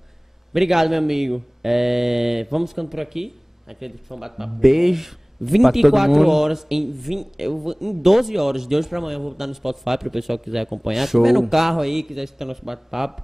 Obrigado, meu amigo. É, vamos ficando por aqui. Acredito que foi um bate-papo. Beijo. Pra todo 24 mundo. horas, em, 20, eu vou, em 12 horas, de hoje pra amanhã, eu vou botar no Spotify para o pessoal que quiser acompanhar. Se Show. tiver no carro aí, quiser escutar nosso bate-papo.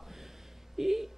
E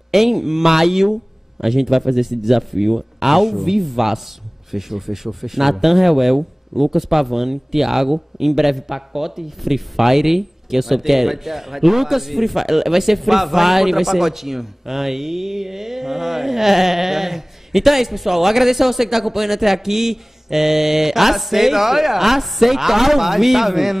em maio, a gente vai fazer esse desafio ao Fechou. vivaço. Fechou, fechou, fechou. Nathan Reuel, Lucas Pavani, Thiago, em breve pacote Free Fire, que eu soube que é. vai ter- vai ter Lucas. Free Fire, vai ser Free Fire, contra vai ser. pacotinho. Aí, é. Ai. é. Então é isso, pessoal. Agradeço a você que tá acompanhando até aqui. É, aceito, aceito ao Rapaz, vivo. Tá vendo,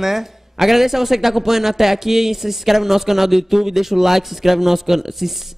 né? Agradeço a você que tá acompanhando até aqui. Se inscreve no nosso canal do YouTube, deixa o like, se inscreve no nosso canal. Se...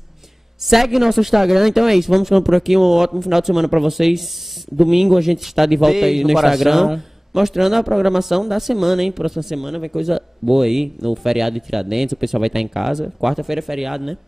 Segue nosso Instagram. Então é isso. Vamos ficando por aqui. Um ótimo final de semana pra vocês. Domingo a gente está de volta Beijo aí no no Instagram. Mostrando a programação da semana, hein? Próxima semana vem coisa boa aí. No feriado de Tiradentes, o pessoal vai estar em casa. Quarta-feira é feriado, né?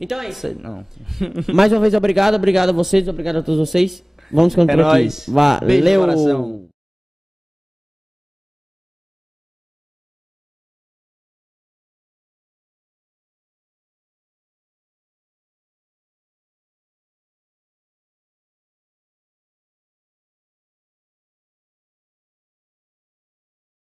Então é isso. Não. Mais uma vez, obrigado. Obrigado a vocês. Obrigado a todos vocês. Vamos ficando É aqui. Valeu.